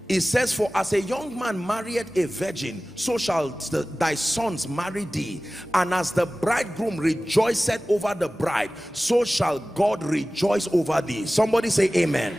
it says for as a young man married a virgin so shall the, thy sons marry thee. And as the bridegroom rejoiceth over the bride so shall God rejoice over thee. Somebody say amen.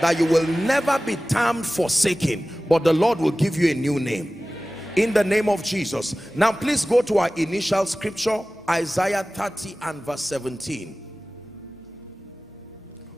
That you will never be termed forsaken but the Lord will give you a new name. In the name of Jesus. Now please go to our initial scripture Isaiah 30 and verse 17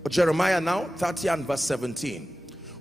Jeremiah now 30 and verse 17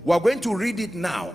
we're going to read it now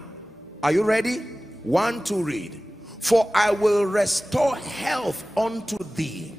are you ready one to read for I will restore health unto thee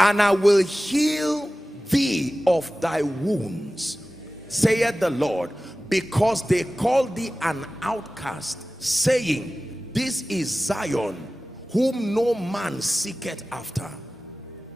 and I will heal thee of thy wounds saith the Lord because they called thee an outcast saying this is Zion, whom no man seeketh after.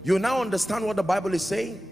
You now understand what the Bible is saying?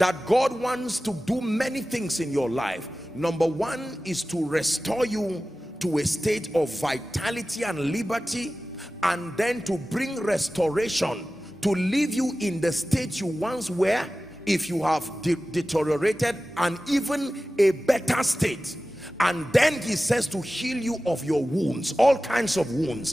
That God wants to do many things in your life. Number one is to restore you to a state of vitality and liberty and then to bring restoration to leave you in the state you once were if you have de deteriorated and even a better state and then he says to heal you of your wounds all kinds of wounds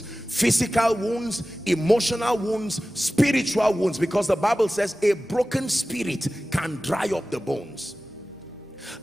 physical wounds emotional wounds spiritual wounds because the bible says a broken spirit can dry up the bones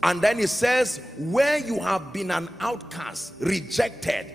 and then he says where you have been an outcast rejected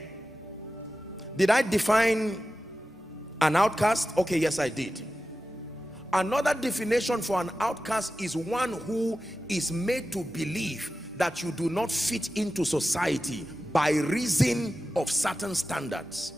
Did I define an outcast? Okay, yes, I did. Another definition for an outcast is one who is made to believe that you do not fit into society by reason of certain standards.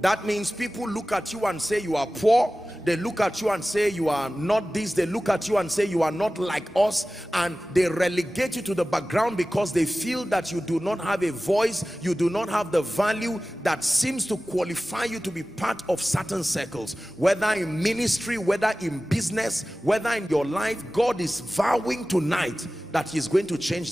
That means people look at you and say you are poor. They look at you and say you are not this. They look at you and say you are not like us. And they relegate you to the background because they feel that you do not have a voice. You do not have the value that seems to qualify you to be part of certain circles. Whether in ministry, whether in business, whether in your life. God is vowing tonight that he's going to change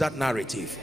that narrative.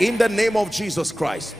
In the name of Jesus Christ.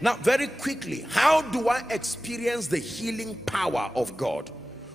Now, very quickly, how do I experience the healing power of God?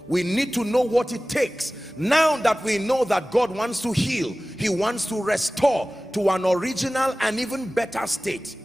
We need to know what it takes. Now that we know that God wants to heal, he wants to restore to an original and even better state.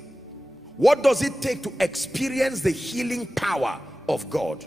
What does it take to experience the healing power of God?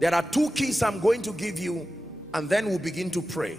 There are two keys I'm going to give you and then we'll begin to pray.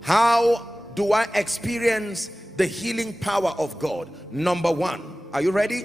How do I experience the healing power of God. Number one, are you ready?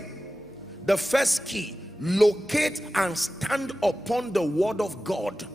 The first key, locate and stand upon the word of God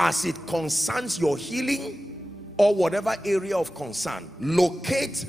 as it concerns your healing or whatever area of concern. Locate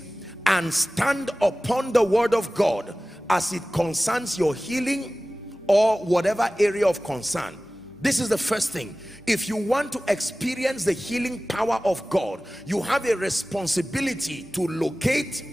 and stand upon the word of God as it concerns your healing or whatever area of concern. This is the first thing. If you want to experience the healing power of God, you have a responsibility to locate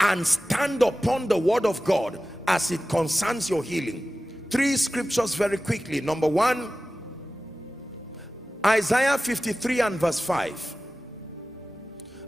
and stand upon the word of God as it concerns your healing. Three scriptures very quickly. Number one, Isaiah 53 and verse 5.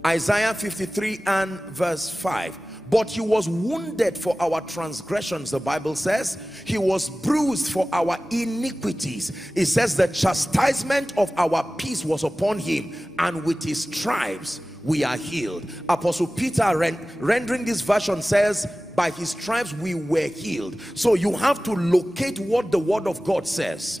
Isaiah 53 and verse 5 but he was wounded for our transgressions the bible says he was bruised for our iniquities it says the chastisement of our peace was upon him and with his stripes we are healed apostle peter rendering this version says by his stripes we were healed so you have to locate what the word of god says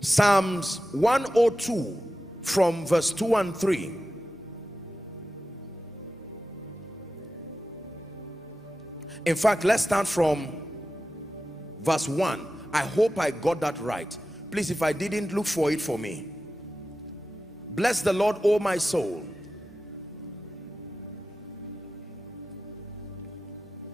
psalms 102 from verse 2 and 3 In fact, let's start from verse 1. I hope I got that right. Please, if I didn't, look for it for me. Bless the Lord, O my soul.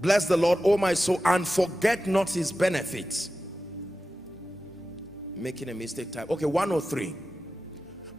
Bless the Lord, O my soul, and forget not his benefits. Making a mistake type. Okay, 103.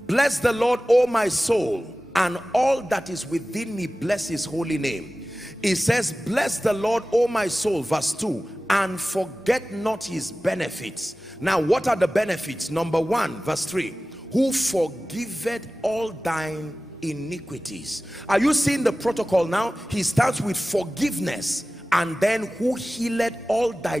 Bless the Lord, O my soul, and all that is within me, bless his holy name it says bless the lord o my soul verse 2 and forget not his benefits now what are the benefits number one verse 3 who forgiveth all thine iniquities. Are you seeing the protocol now? He starts with forgiveness and then who healed all thy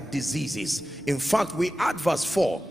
diseases. In fact we add verse 4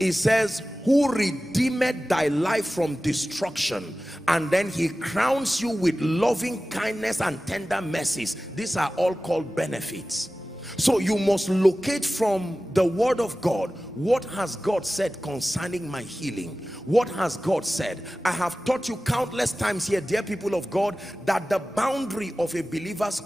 it says who redeemed thy life from destruction and then he crowns you with loving kindness and tender mercies. These are all called benefits so you must locate from the word of God what has God said concerning my healing. What has God said? I have taught you countless times here dear people of God that the boundary of a believer's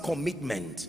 commitment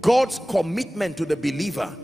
God's commitment to the believer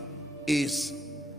is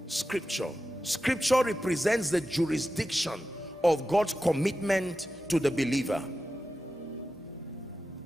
scripture. Scripture represents the jurisdiction of God's commitment to the believer.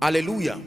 Hallelujah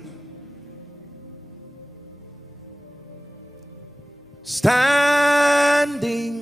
standing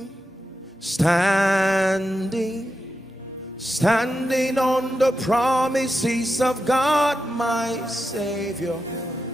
standing standing on the promises of God my savior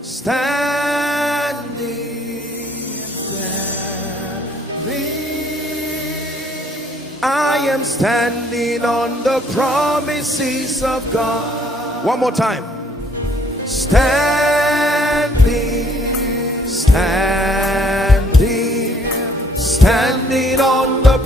standing, standing I am standing on the promises of God. One more time. Standing, standing,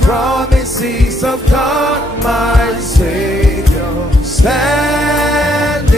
promises of God, my Savior. Standing,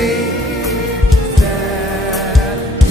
standing.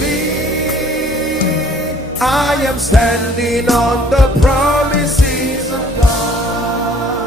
I am standing on the promises of God.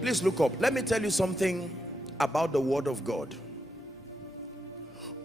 Please look up. Let me tell you something about the word of God.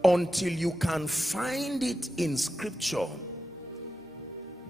until you can find it in scripture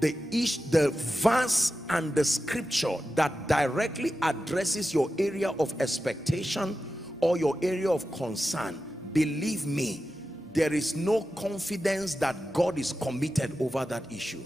the the verse and the scripture that directly addresses your area of expectation or your area of concern believe me there is no confidence that God is committed over that issue.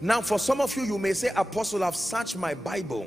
Now for some of you you may say apostle I've searched my Bible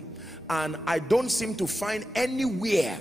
and I don't seem to find anywhere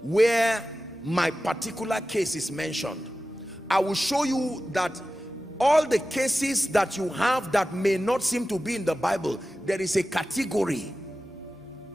where my particular case is mentioned. I will show you that all the cases that you have that may not seem to be in the Bible there is a category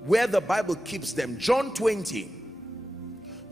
where the Bible keeps them. John 20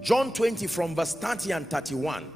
John 20 from verse 30 and 31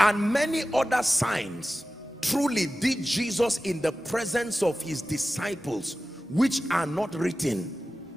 and many other signs truly did Jesus in the presence of his disciples which are not written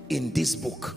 in this book.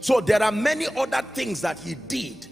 So there are many other things that he did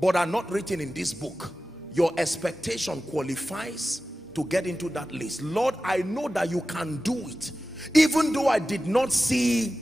but are not written in this book your expectation qualifies to get into that list. Lord i know that you can do it. Even though i did not see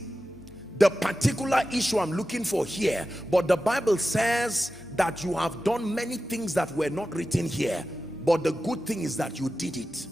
the particular issue i'm looking for here but the bible says that you have done many things that were not written here. But the good thing is that you did it.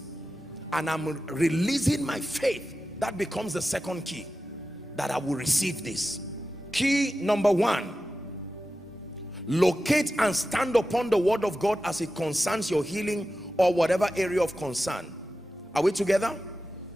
And i'm releasing my faith. That becomes the second key that i will receive this. Key number one locate and stand upon the word of God as it concerns your healing or whatever area of concern. Are we together?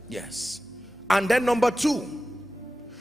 Yes. And then number two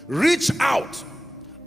reach out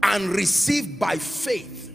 and receive by faith.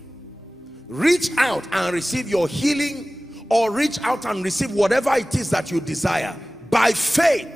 Reach out and receive your healing or reach out and receive whatever it is that you desire by faith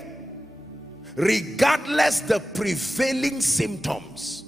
regardless the prevailing symptoms.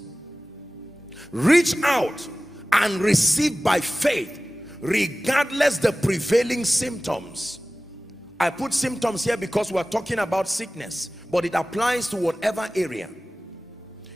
Reach out and receive by faith regardless the prevailing symptoms. I put symptoms here because we're talking about sickness but it applies to whatever area.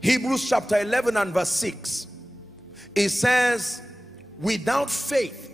Hebrews chapter 11 and verse 6 it says without faith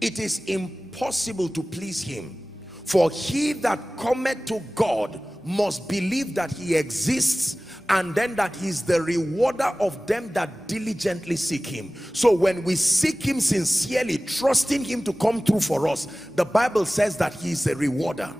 it is impossible to please him. For he that cometh to God must believe that he exists and then that he's the rewarder of them that diligently seek him. So when we seek him sincerely trusting him to come through for us the bible says that he is a rewarder.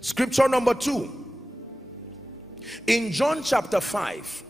Scripture number two. In john chapter 5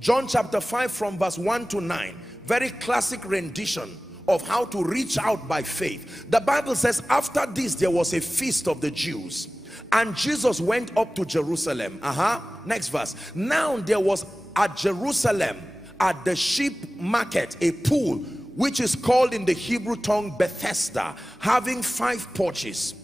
john chapter 5 from verse 1 to 9 very classic rendition of how to reach out by faith. The bible says after this there was a feast of the jews and Jesus went up to Jerusalem. Uh-huh. Next verse. Now there was at Jerusalem at the sheep market a pool which is called in the Hebrew tongue Bethesda having five porches.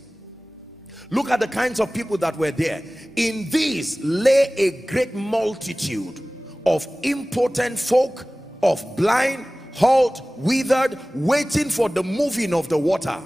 Look at the kinds of people that were there. In these lay a great multitude of impotent folk of blind halt withered waiting for the moving of the water.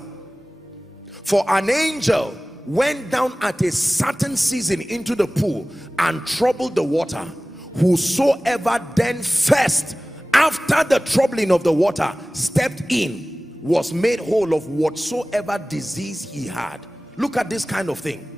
For an angel went down at a certain season into the pool and troubled the water. Whosoever then first after the troubling of the water stepped in was made whole of whatsoever disease he had. Look at this kind of thing.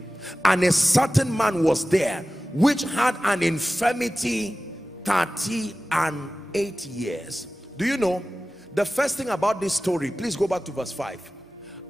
And a certain man was there which had an infirmity 30 and 8 years. Do you know the first thing about this story please go back to verse 5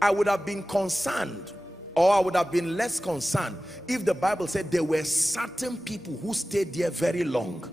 I would have been concerned or I would have been less concerned if the Bible said there were certain people who stayed there very long.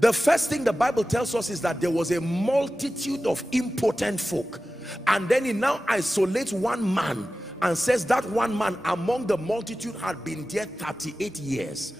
The first thing the Bible tells us is that there was a multitude of impotent folk. And then he now isolates one man and says that one man among the multitude had been there 38 years.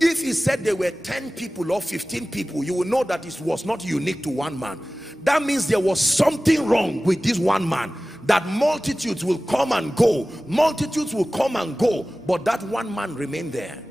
If he said there were 10 people or 15 people, you will know that it was not unique to one man. That means there was something wrong with this one man that multitudes will come and go. Multitudes will come and go but that one man remained there.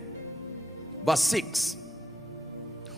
Verse 6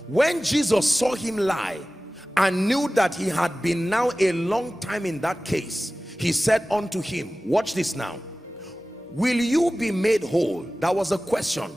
when Jesus saw him lie and knew that he had been now a long time in that case he said unto him watch this now. Will you be made whole? That was a question.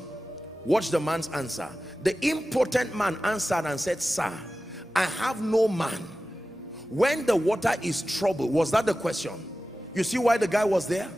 Watch the man's answer. The impotent man answered and said sir I have no man. When the water is troubled was that the question you see why the guy was there?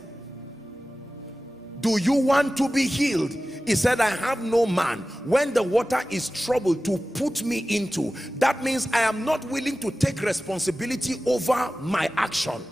Do you want to be healed? he said I have no man when the water is troubled to put me into that means I am not willing to take responsibility over my action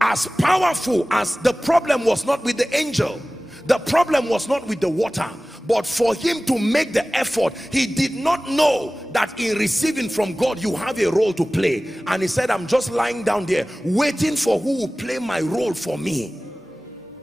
as powerful as the problem was not with the angel the problem was not with the water but for him to make the effort he did not know that in receiving from God you have a role to play. And he said I'm just lying down there waiting for who will play my role for me.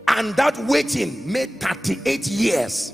And that waiting made 38 years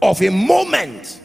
of a moment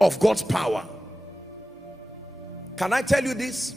of God's power. Can I tell you this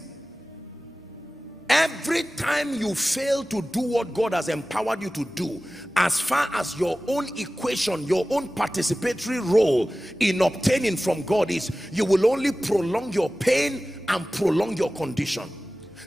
Every time you fail to do what God has empowered you to do, as far as your own equation, your own participatory role in obtaining from God is, you will only prolong your pain and prolong your condition.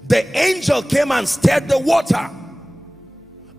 The angel came and stirred the water.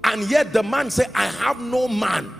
And yet the man said, I have no man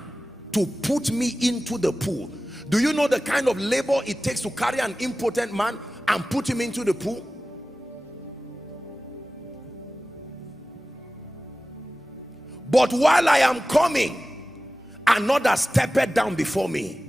to put me into the pool. Do you know the kind of labor it takes to carry an impotent man and put him into the pool? But while I am coming, another stepped down before me.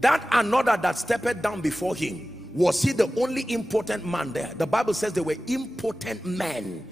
That another that stepped down before him, was he the only important man there? The Bible says they were important men.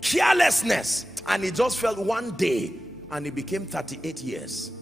Carelessness. And he just felt one day and he became 38 years.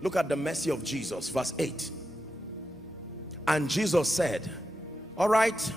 Look at the mercy of Jesus, verse 8. And Jesus said, all right,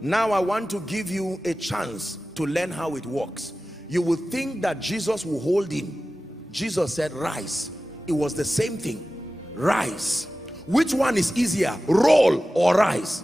now I want to give you a chance to learn how it works you will think that Jesus will hold him. Jesus said, rise. It was the same thing. Rise. Which one is easier, roll or rise?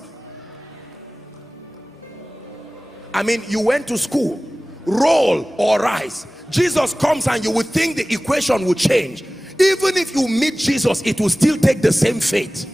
I mean, you went to school, roll or rise. Jesus comes and you will think the equation will change. Even if you meet Jesus, it will still take the same fate.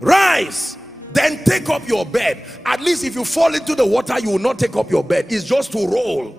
Rise then take up your bed. At least if you fall into the water you will not take up your bed. It's just to roll.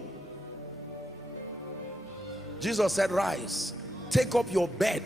Jesus said rise take up your bed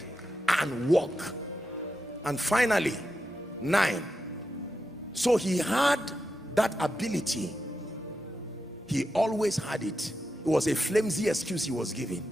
and walk. And finally nine. So he had that ability. He always had it. It was a flimsy excuse he was giving.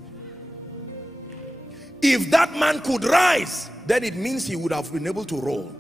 If that man could rise then it means he would have been able to roll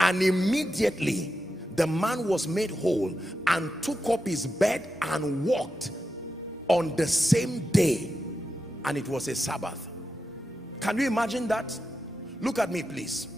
and immediately the man was made whole and took up his bed and walked on the same day. And it was a Sabbath. Can you imagine that? Look at me please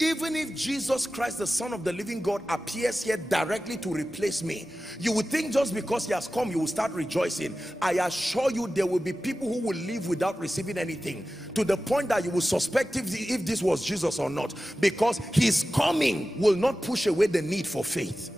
even if Jesus Christ, the Son of the living God, appears here directly to replace me, you would think just because he has come, you will start rejoicing. I assure you, there will be people who will live without receiving anything to the point that you will suspect if, if this was Jesus or not, because his coming will not push away the need for faith.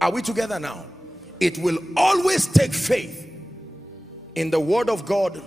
Are we together now? It will always take faith in the word of God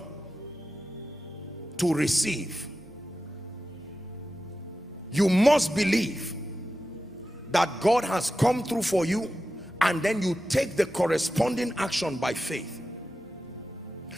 to receive you must believe that God has come through for you and then you take the corresponding action by faith.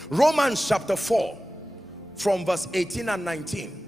Romans chapter 4 from verse 18 and 19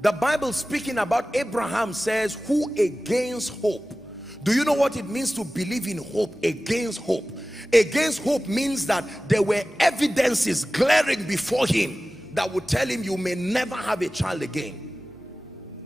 the Bible speaking about Abraham says who against hope? Do you know what it means to believe in hope? Against hope. Against hope means that there were evidences glaring before him that would tell him you may never have a child again.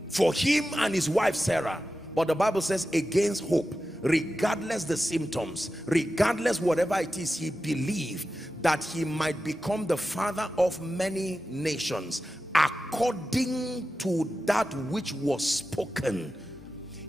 For him and his wife Sarah. But the Bible says against hope regardless the symptoms regardless whatever it is he believed that he might become the father of many nations according to that which was spoken.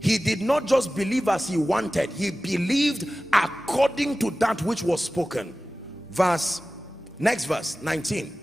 He did not just believe as he wanted. He believed according to that which was spoken. Verse next verse 19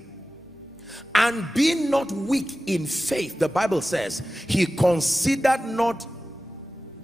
and being not weak in faith the bible says he considered not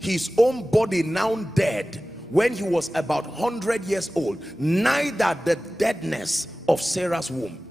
his own body now dead when he was about 100 years old neither the deadness of sarah's womb.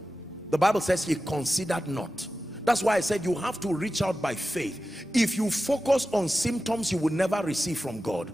The bible says he considered not. That's why i said you have to reach out by faith. If you focus on symptoms you will never receive from god.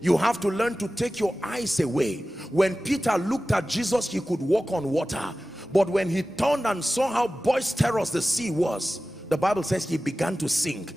You have to learn to take your eyes away. When peter looked at jesus he could walk on water but when he turned and saw how boisterous the sea was, the Bible says he began to sink.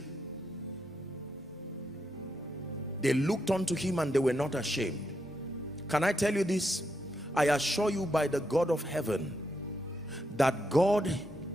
They looked unto him and they were not ashamed. Can I tell you this? I assure you by the God of heaven that God,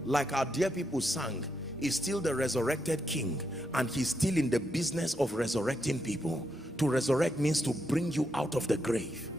like our dear people sang, is still the resurrected king and he's still in the business of resurrecting people. To resurrect means to bring you out of the grave.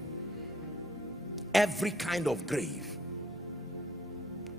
Every kind of grave.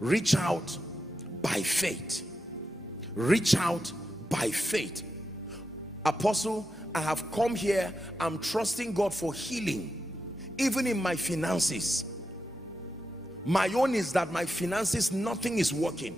Reach out by faith. Reach out by faith. Apostle, I have come here. I'm trusting God for healing, even in my finances. My own is that my finances, nothing is working.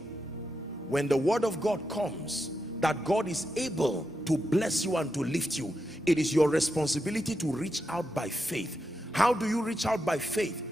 When the word of God comes, that God is able to bless you and to lift you, it is your responsibility to reach out by faith. How do you reach out by faith?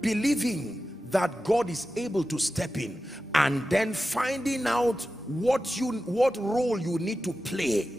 Believing that God is able to step in and then finding out what you what role you need to play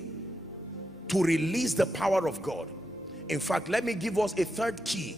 to release the power of God. In fact, let me give us a third key.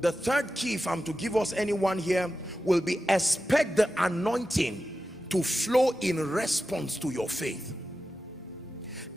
The third key, if I'm to give us anyone here, will be expect the anointing to flow in response to your faith.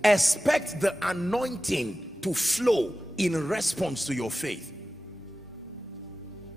Expect the anointing to flow in response to your faith.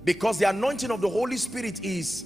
Because the anointing of the Holy Spirit is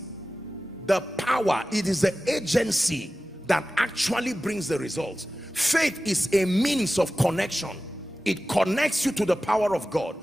the power, it is the agency that actually brings the results. Faith is a means of connection. It connects you to the power of God.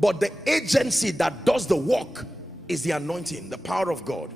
But the agency that does the work is the anointing, the power of God.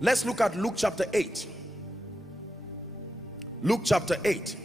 Let's look at Luke chapter 8. Luke chapter 8.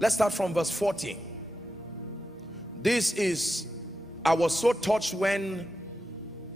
Let's start from verse 40. This is, I was so touched when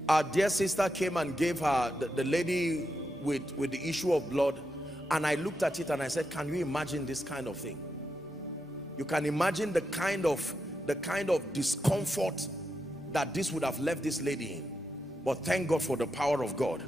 our dear sister came and gave her, the, the lady with, with the issue of blood, and I looked at it and I said, can you imagine this kind of thing? You can imagine the kind of, the kind of discomfort that this would have left this lady in. But thank God for the power of God.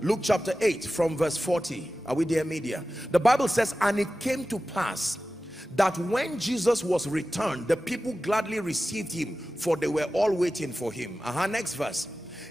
Luke chapter 8 from verse 40. Are we there, media? The Bible says, And it came to pass that when Jesus was returned, the people gladly received him, for they were all waiting for him. Uh -huh, next verse.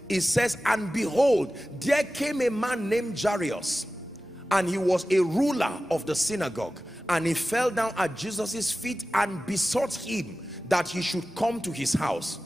It says, And behold, there came a man named Jairus, and he was a ruler of the synagogue. And he fell down at Jesus' feet and besought him that he should come to his house.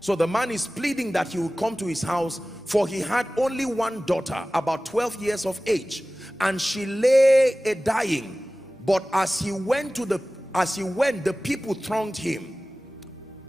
So the man is pleading that he would come to his house for he had only one daughter about 12 years of age and she lay a dying but as he went to the as he went the people thronged him.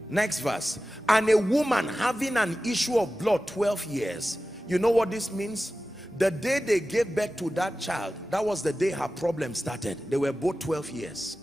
Next verse. And a woman having an issue of blood 12 years. You know what this means? The day they gave birth to that child that was the day her problem started. They were both 12 years.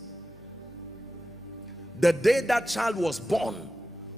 The day that child was born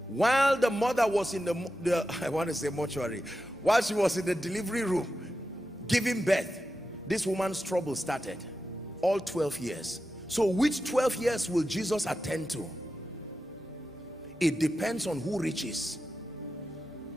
while the mother was in the, the I want to say mortuary, while she was in the delivery room giving birth, this woman's trouble started. All 12 years. So which 12 years will Jesus attend to? It depends on who reaches.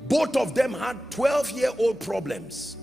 Both of them had 12 year old problems.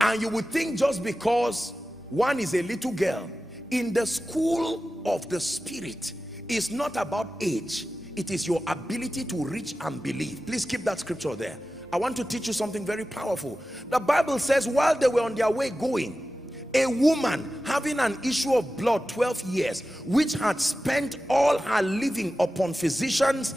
And you would think just because one is a little girl, in the school of the spirit, is not about age it is your ability to reach and believe please keep that scripture there i want to teach you something very powerful the bible says while they were on their way going a woman having an issue of blood 12 years which had spent all her living upon physicians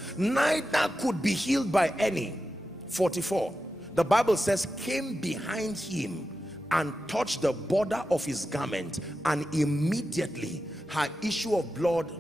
neither could be healed by any. 44 the bible says came behind him and touched the border of his garment and immediately her issue of blood.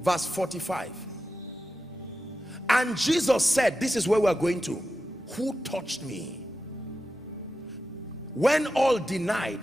Verse 45 and jesus said this is where we're going to who touched me when all denied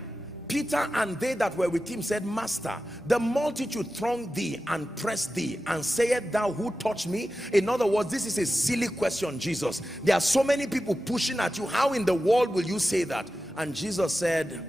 peter and they that were with him said master the multitude thronged thee and pressed thee and sayest thou who touched me in other words this is a silly question jesus. There are so many people pushing at you. How in the world will you say that? And jesus said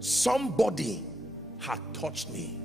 somebody had touched me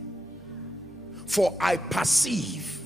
for I perceive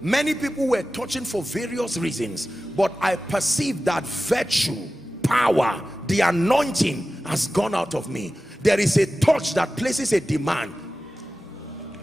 many people were touching for various reasons but I perceive that virtue power the anointing has gone out of me. There is a touch that places a demand.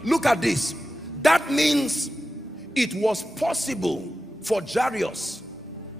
Look at this. That means it was possible for Jairus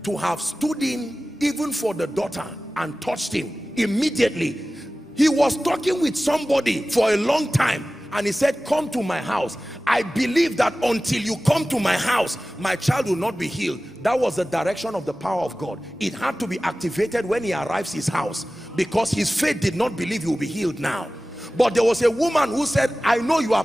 to have stood in even for the daughter and touched him immediately. He was talking with somebody for a long time and he said, come to my house. I believe that until you come to my house, my child will not be healed. That was the direction of the power of God. It had to be activated when he arrives his house because his faith did not believe he will be healed now. But there was a woman who said, I know you are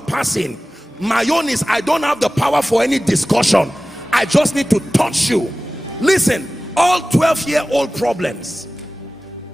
passing. My own is I don't have the power for any discussion. I just need to touch you. Listen, all 12 year old problems.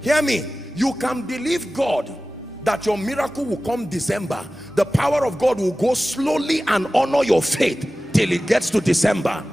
Hear me. You can believe God that your miracle will come December. The power of God will go slowly and honor your faith till it gets to December.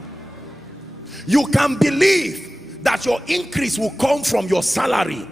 You can believe that your increase will come from your salary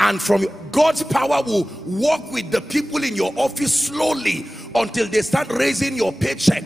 and from God's power will work with the people in your office slowly until they start raising your paycheck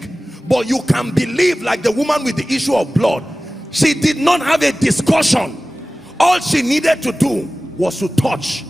but you can believe like the woman with the issue of blood she did not have a discussion all she needed to do was to touch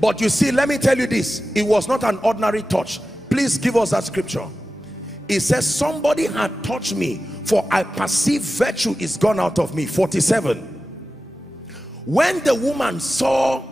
but you see let me tell you this. It was not an ordinary touch. Please give us that scripture. It says somebody had touched me for I perceive virtue is gone out of me. 47 when the woman saw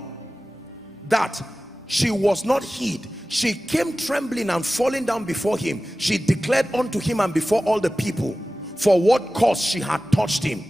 that she was not hid she came trembling and falling down before him. She declared unto him and before all the people for what cause she had touched him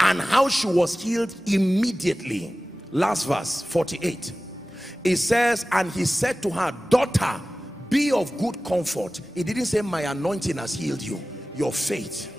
and how she was healed immediately. Last verse 48 it says and he said to her daughter be of good comfort he didn't say my anointing has healed you. Your faith.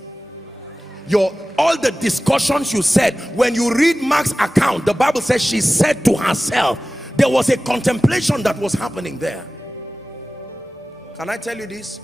Your all the discussions you said when you read mark's account the bible says she said to herself there was a contemplation that was happening there. Can I tell you this?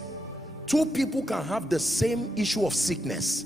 Two people can have the same issue of sickness.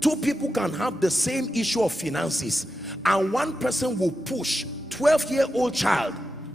Two people can have the same issue of finances. And one person will push 12 year old child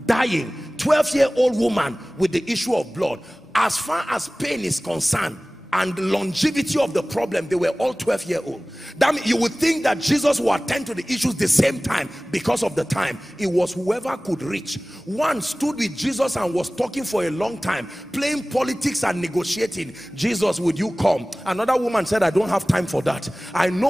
dying. 12 year old woman with the issue of blood. As far as pain is concerned and longevity of the problem they were all 12 year old that you would think that jesus will attend to the issues the same time because of the time. It was whoever could reach. One stood with jesus and was talking for a long time playing politics and negotiating. Jesus would you come? Another woman said i don't have time for that. I know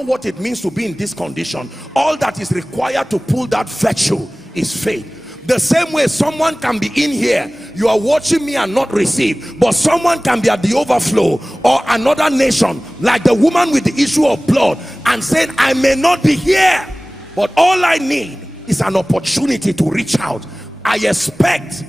what it means to be in this condition. All that is required to pull that virtue is faith the same way someone can be in here you are watching me and not receive. But someone can be at the overflow or another nation like the woman with the issue of blood and saying i may not be here but all i need is an opportunity to reach out. I expect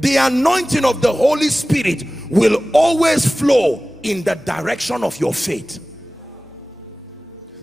the anointing of the holy spirit will always flow in the direction of your faith.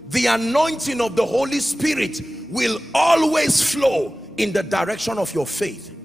The anointing of the holy spirit will always flow in the direction of your faith.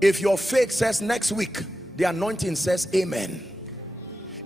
If your faith says next week the anointing says amen.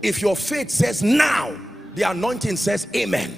If your faith says now the anointing says amen.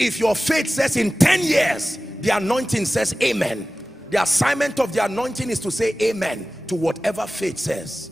If your faith says in 10 years the anointing says amen. The assignment of the anointing is to say amen to whatever faith says.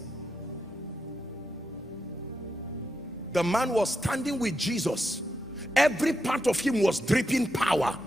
The man was standing with Jesus. Every part of him was dripping power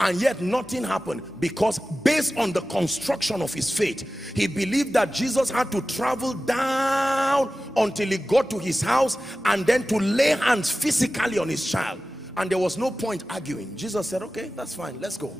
and yet nothing happened because based on the construction of his faith he believed that Jesus had to travel down until he got to his house and then to lay hands physically on his child. And there was no point arguing. Jesus said okay that's fine let's go.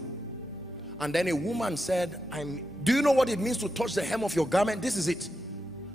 And then a woman said I'm do you know what it means to touch the hem of your garment? This is it.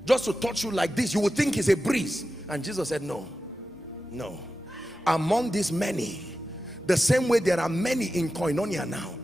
Just to touch you like this you would think it's a breeze. And Jesus said no no. Among these many the same way there are many in koinonia now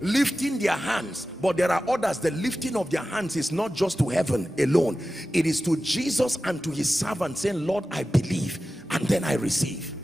lifting their hands. But there are others the lifting of their hands is not just to heaven alone. It is to jesus and to his servant saying lord i believe and then i receive.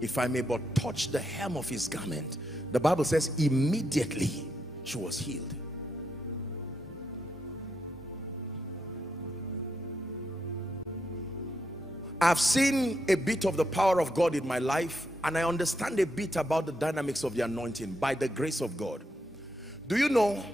If i may but touch the hem of his garment the bible says immediately she was healed I've seen a bit of the power of God in my life and I understand a bit about the dynamics of the anointing by the grace of God. Do you know,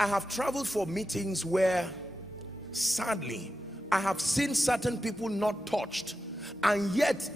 I have traveled for meetings where sadly, I have seen certain people not touched and yet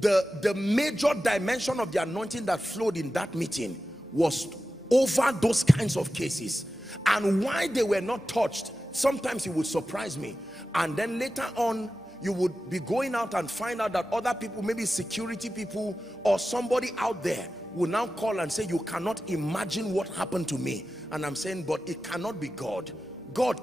the, the major dimension of the anointing that flowed in that meeting was over those kinds of cases. And why they were not touched, sometimes it would surprise me. And then later on, you would be going out and find out that other people, maybe security people or somebody out there will now call and say, you cannot imagine what happened to me. And I'm saying, but it cannot be God. God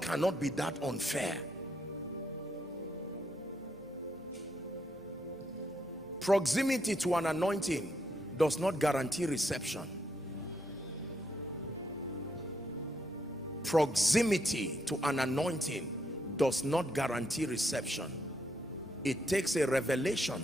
cannot be that unfair. Proximity to an anointing does not guarantee reception. Proximity to an anointing does not guarantee reception. It takes a revelation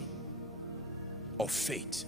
of faith.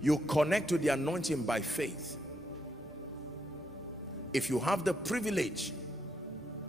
You connect to the anointing by faith. If you have the privilege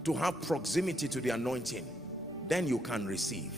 to have proximity to the anointing, then you can receive.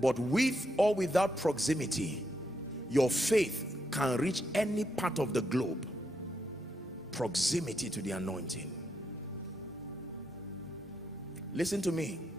But with or without proximity, your faith can reach any part of the globe. Proximity to the anointing. Listen to me.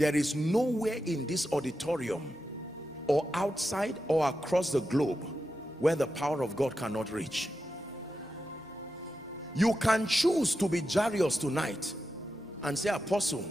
There is nowhere in this auditorium or outside or across the globe where the power of God cannot reach. You can choose to be Jairus tonight and say, Apostle,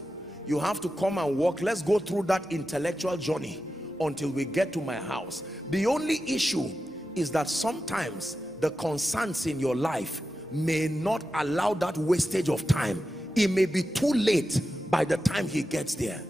you have to come and walk. Let's go through that intellectual journey until we get to my house. The only issue is that sometimes the concerns in your life may not allow that wastage of time. It may be too late by the time he gets there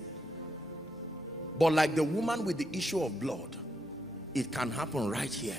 but like the woman with the issue of blood it can happen right here.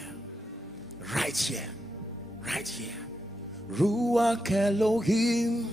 Right here. Right here. Ruach Elohim.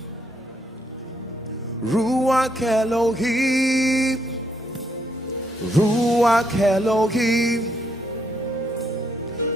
Ruach Elohim. Ruach Elohim.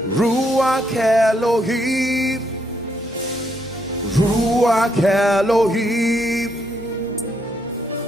Ruach Elohim. Ruach Elohim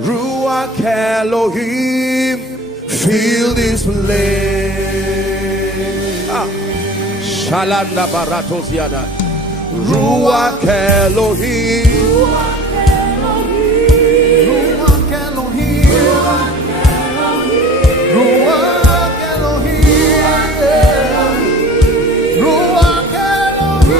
Ruach Elohim Fill this place. Ah. Shalanda Baratos Yada Ruach Elohim. Ruach Hear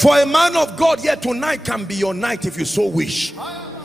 For a man of God here tonight can be your night if you so wish.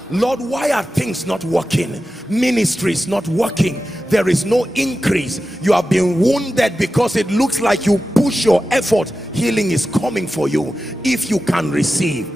Lord, why are things not working? Ministries not working. There is no increase. You have been wounded because it looks like you push your effort. Healing is coming for you if you can receive.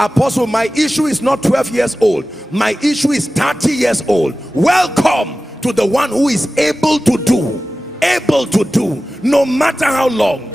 Apostle, my issue is not 12 years old. My issue is 30 years old. Welcome to the one who is able to do. Able to do. No matter how long.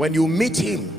When you meet him,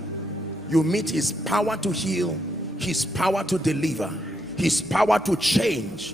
you meet his power to heal, his power to deliver, his power to change.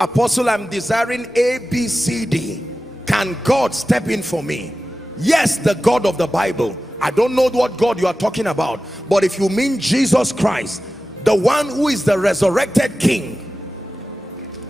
Apostle, I'm desiring A, B, C, D. Can God step in for me? Yes, the God of the Bible. I don't know what God you are talking about. But if you mean Jesus Christ, the one who is the resurrected King,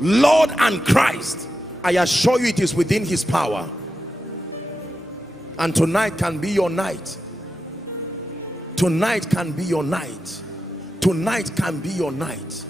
Lord and Christ, I assure you it is within his power. And tonight can be your night Tonight can be your night. Tonight can be your night.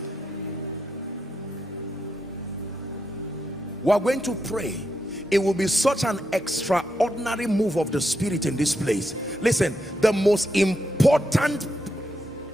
We're going to pray. It will be such an extraordinary move of the spirit in this place. Listen, the most important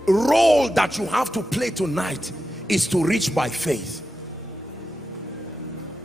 role that you have to play tonight is to reach by faith.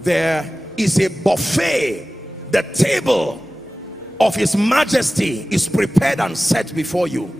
There is a buffet, the table of his majesty is prepared and set before you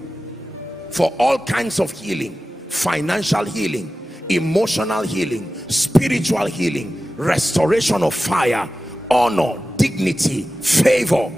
for all kinds of healing financial healing emotional healing spiritual healing restoration of fire honor dignity favor.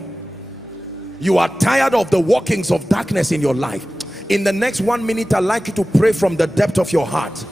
You are tired of the workings of darkness in your life. In the next one minute i'd like you to pray from the depth of your heart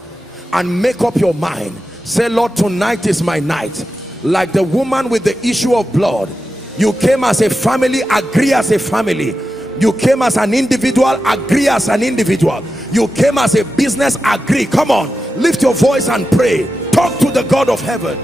and make up your mind. Say lord tonight is my night. Like the woman with the issue of blood you came as a family agree as a family. You came as an individual agree as an individual. You came as a business agree. Come on lift your voice and pray. Talk to the god of heaven.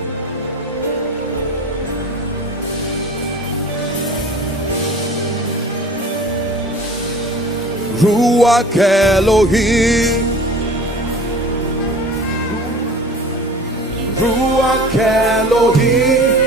Ruach Elohim. Ruach Elohim.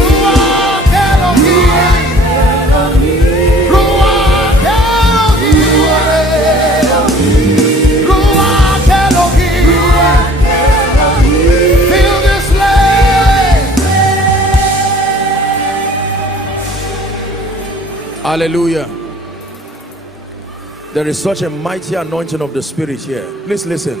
There is such a mighty anointing of the Spirit here. Please listen.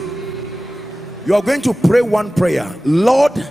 You are going to pray one prayer. Lord,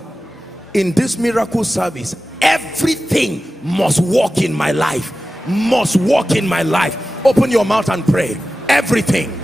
in this miracle service, everything must walk in my life. Must walk in my life. Open your mouth and pray. Everything,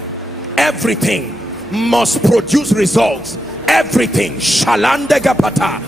everything must produce results. Everything, shalandegapata,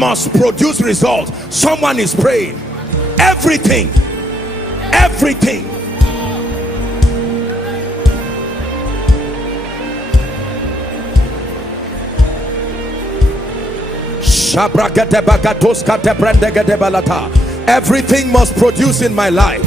must produce results. Someone is praying. Everything everything everything must produce in my life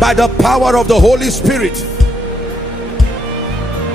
by the power of the Holy Spirit.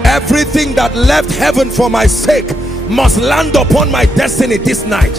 Everything that left heaven for my sake must land upon my destiny this night.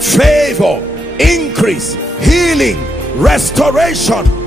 Favor increase healing restoration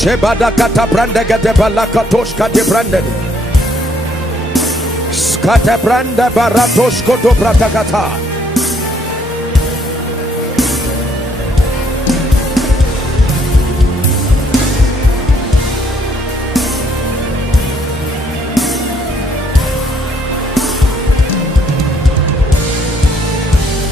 Shebada kata brande gede balaka tosh kate brande. Skate brande baratosh koto bratakata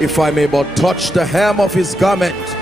If I may but touch the hem of his garment,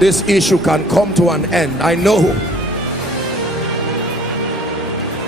this issue can come to an end. I know.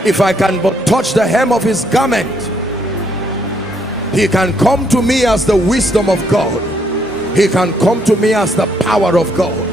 If I can but touch the hem of his garment, he can come to me as the wisdom of God. He can come to me as the power of God.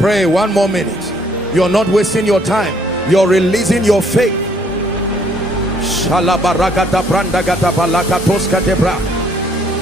Pray one more minute. You're not wasting your time. You're releasing your faith.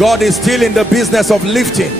God is still in the business of lifting.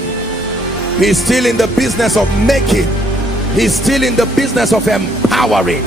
He's still in the business of making. He's still in the business of empowering.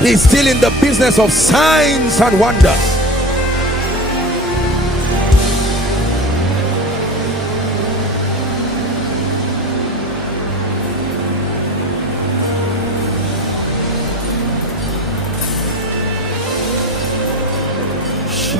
He's still in the business of signs and wonders.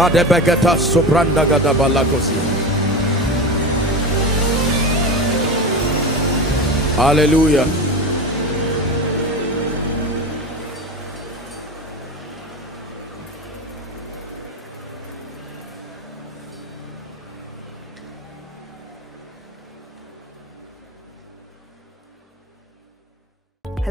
Shadebegeta sopranda gadabalakosi. Hallelujah.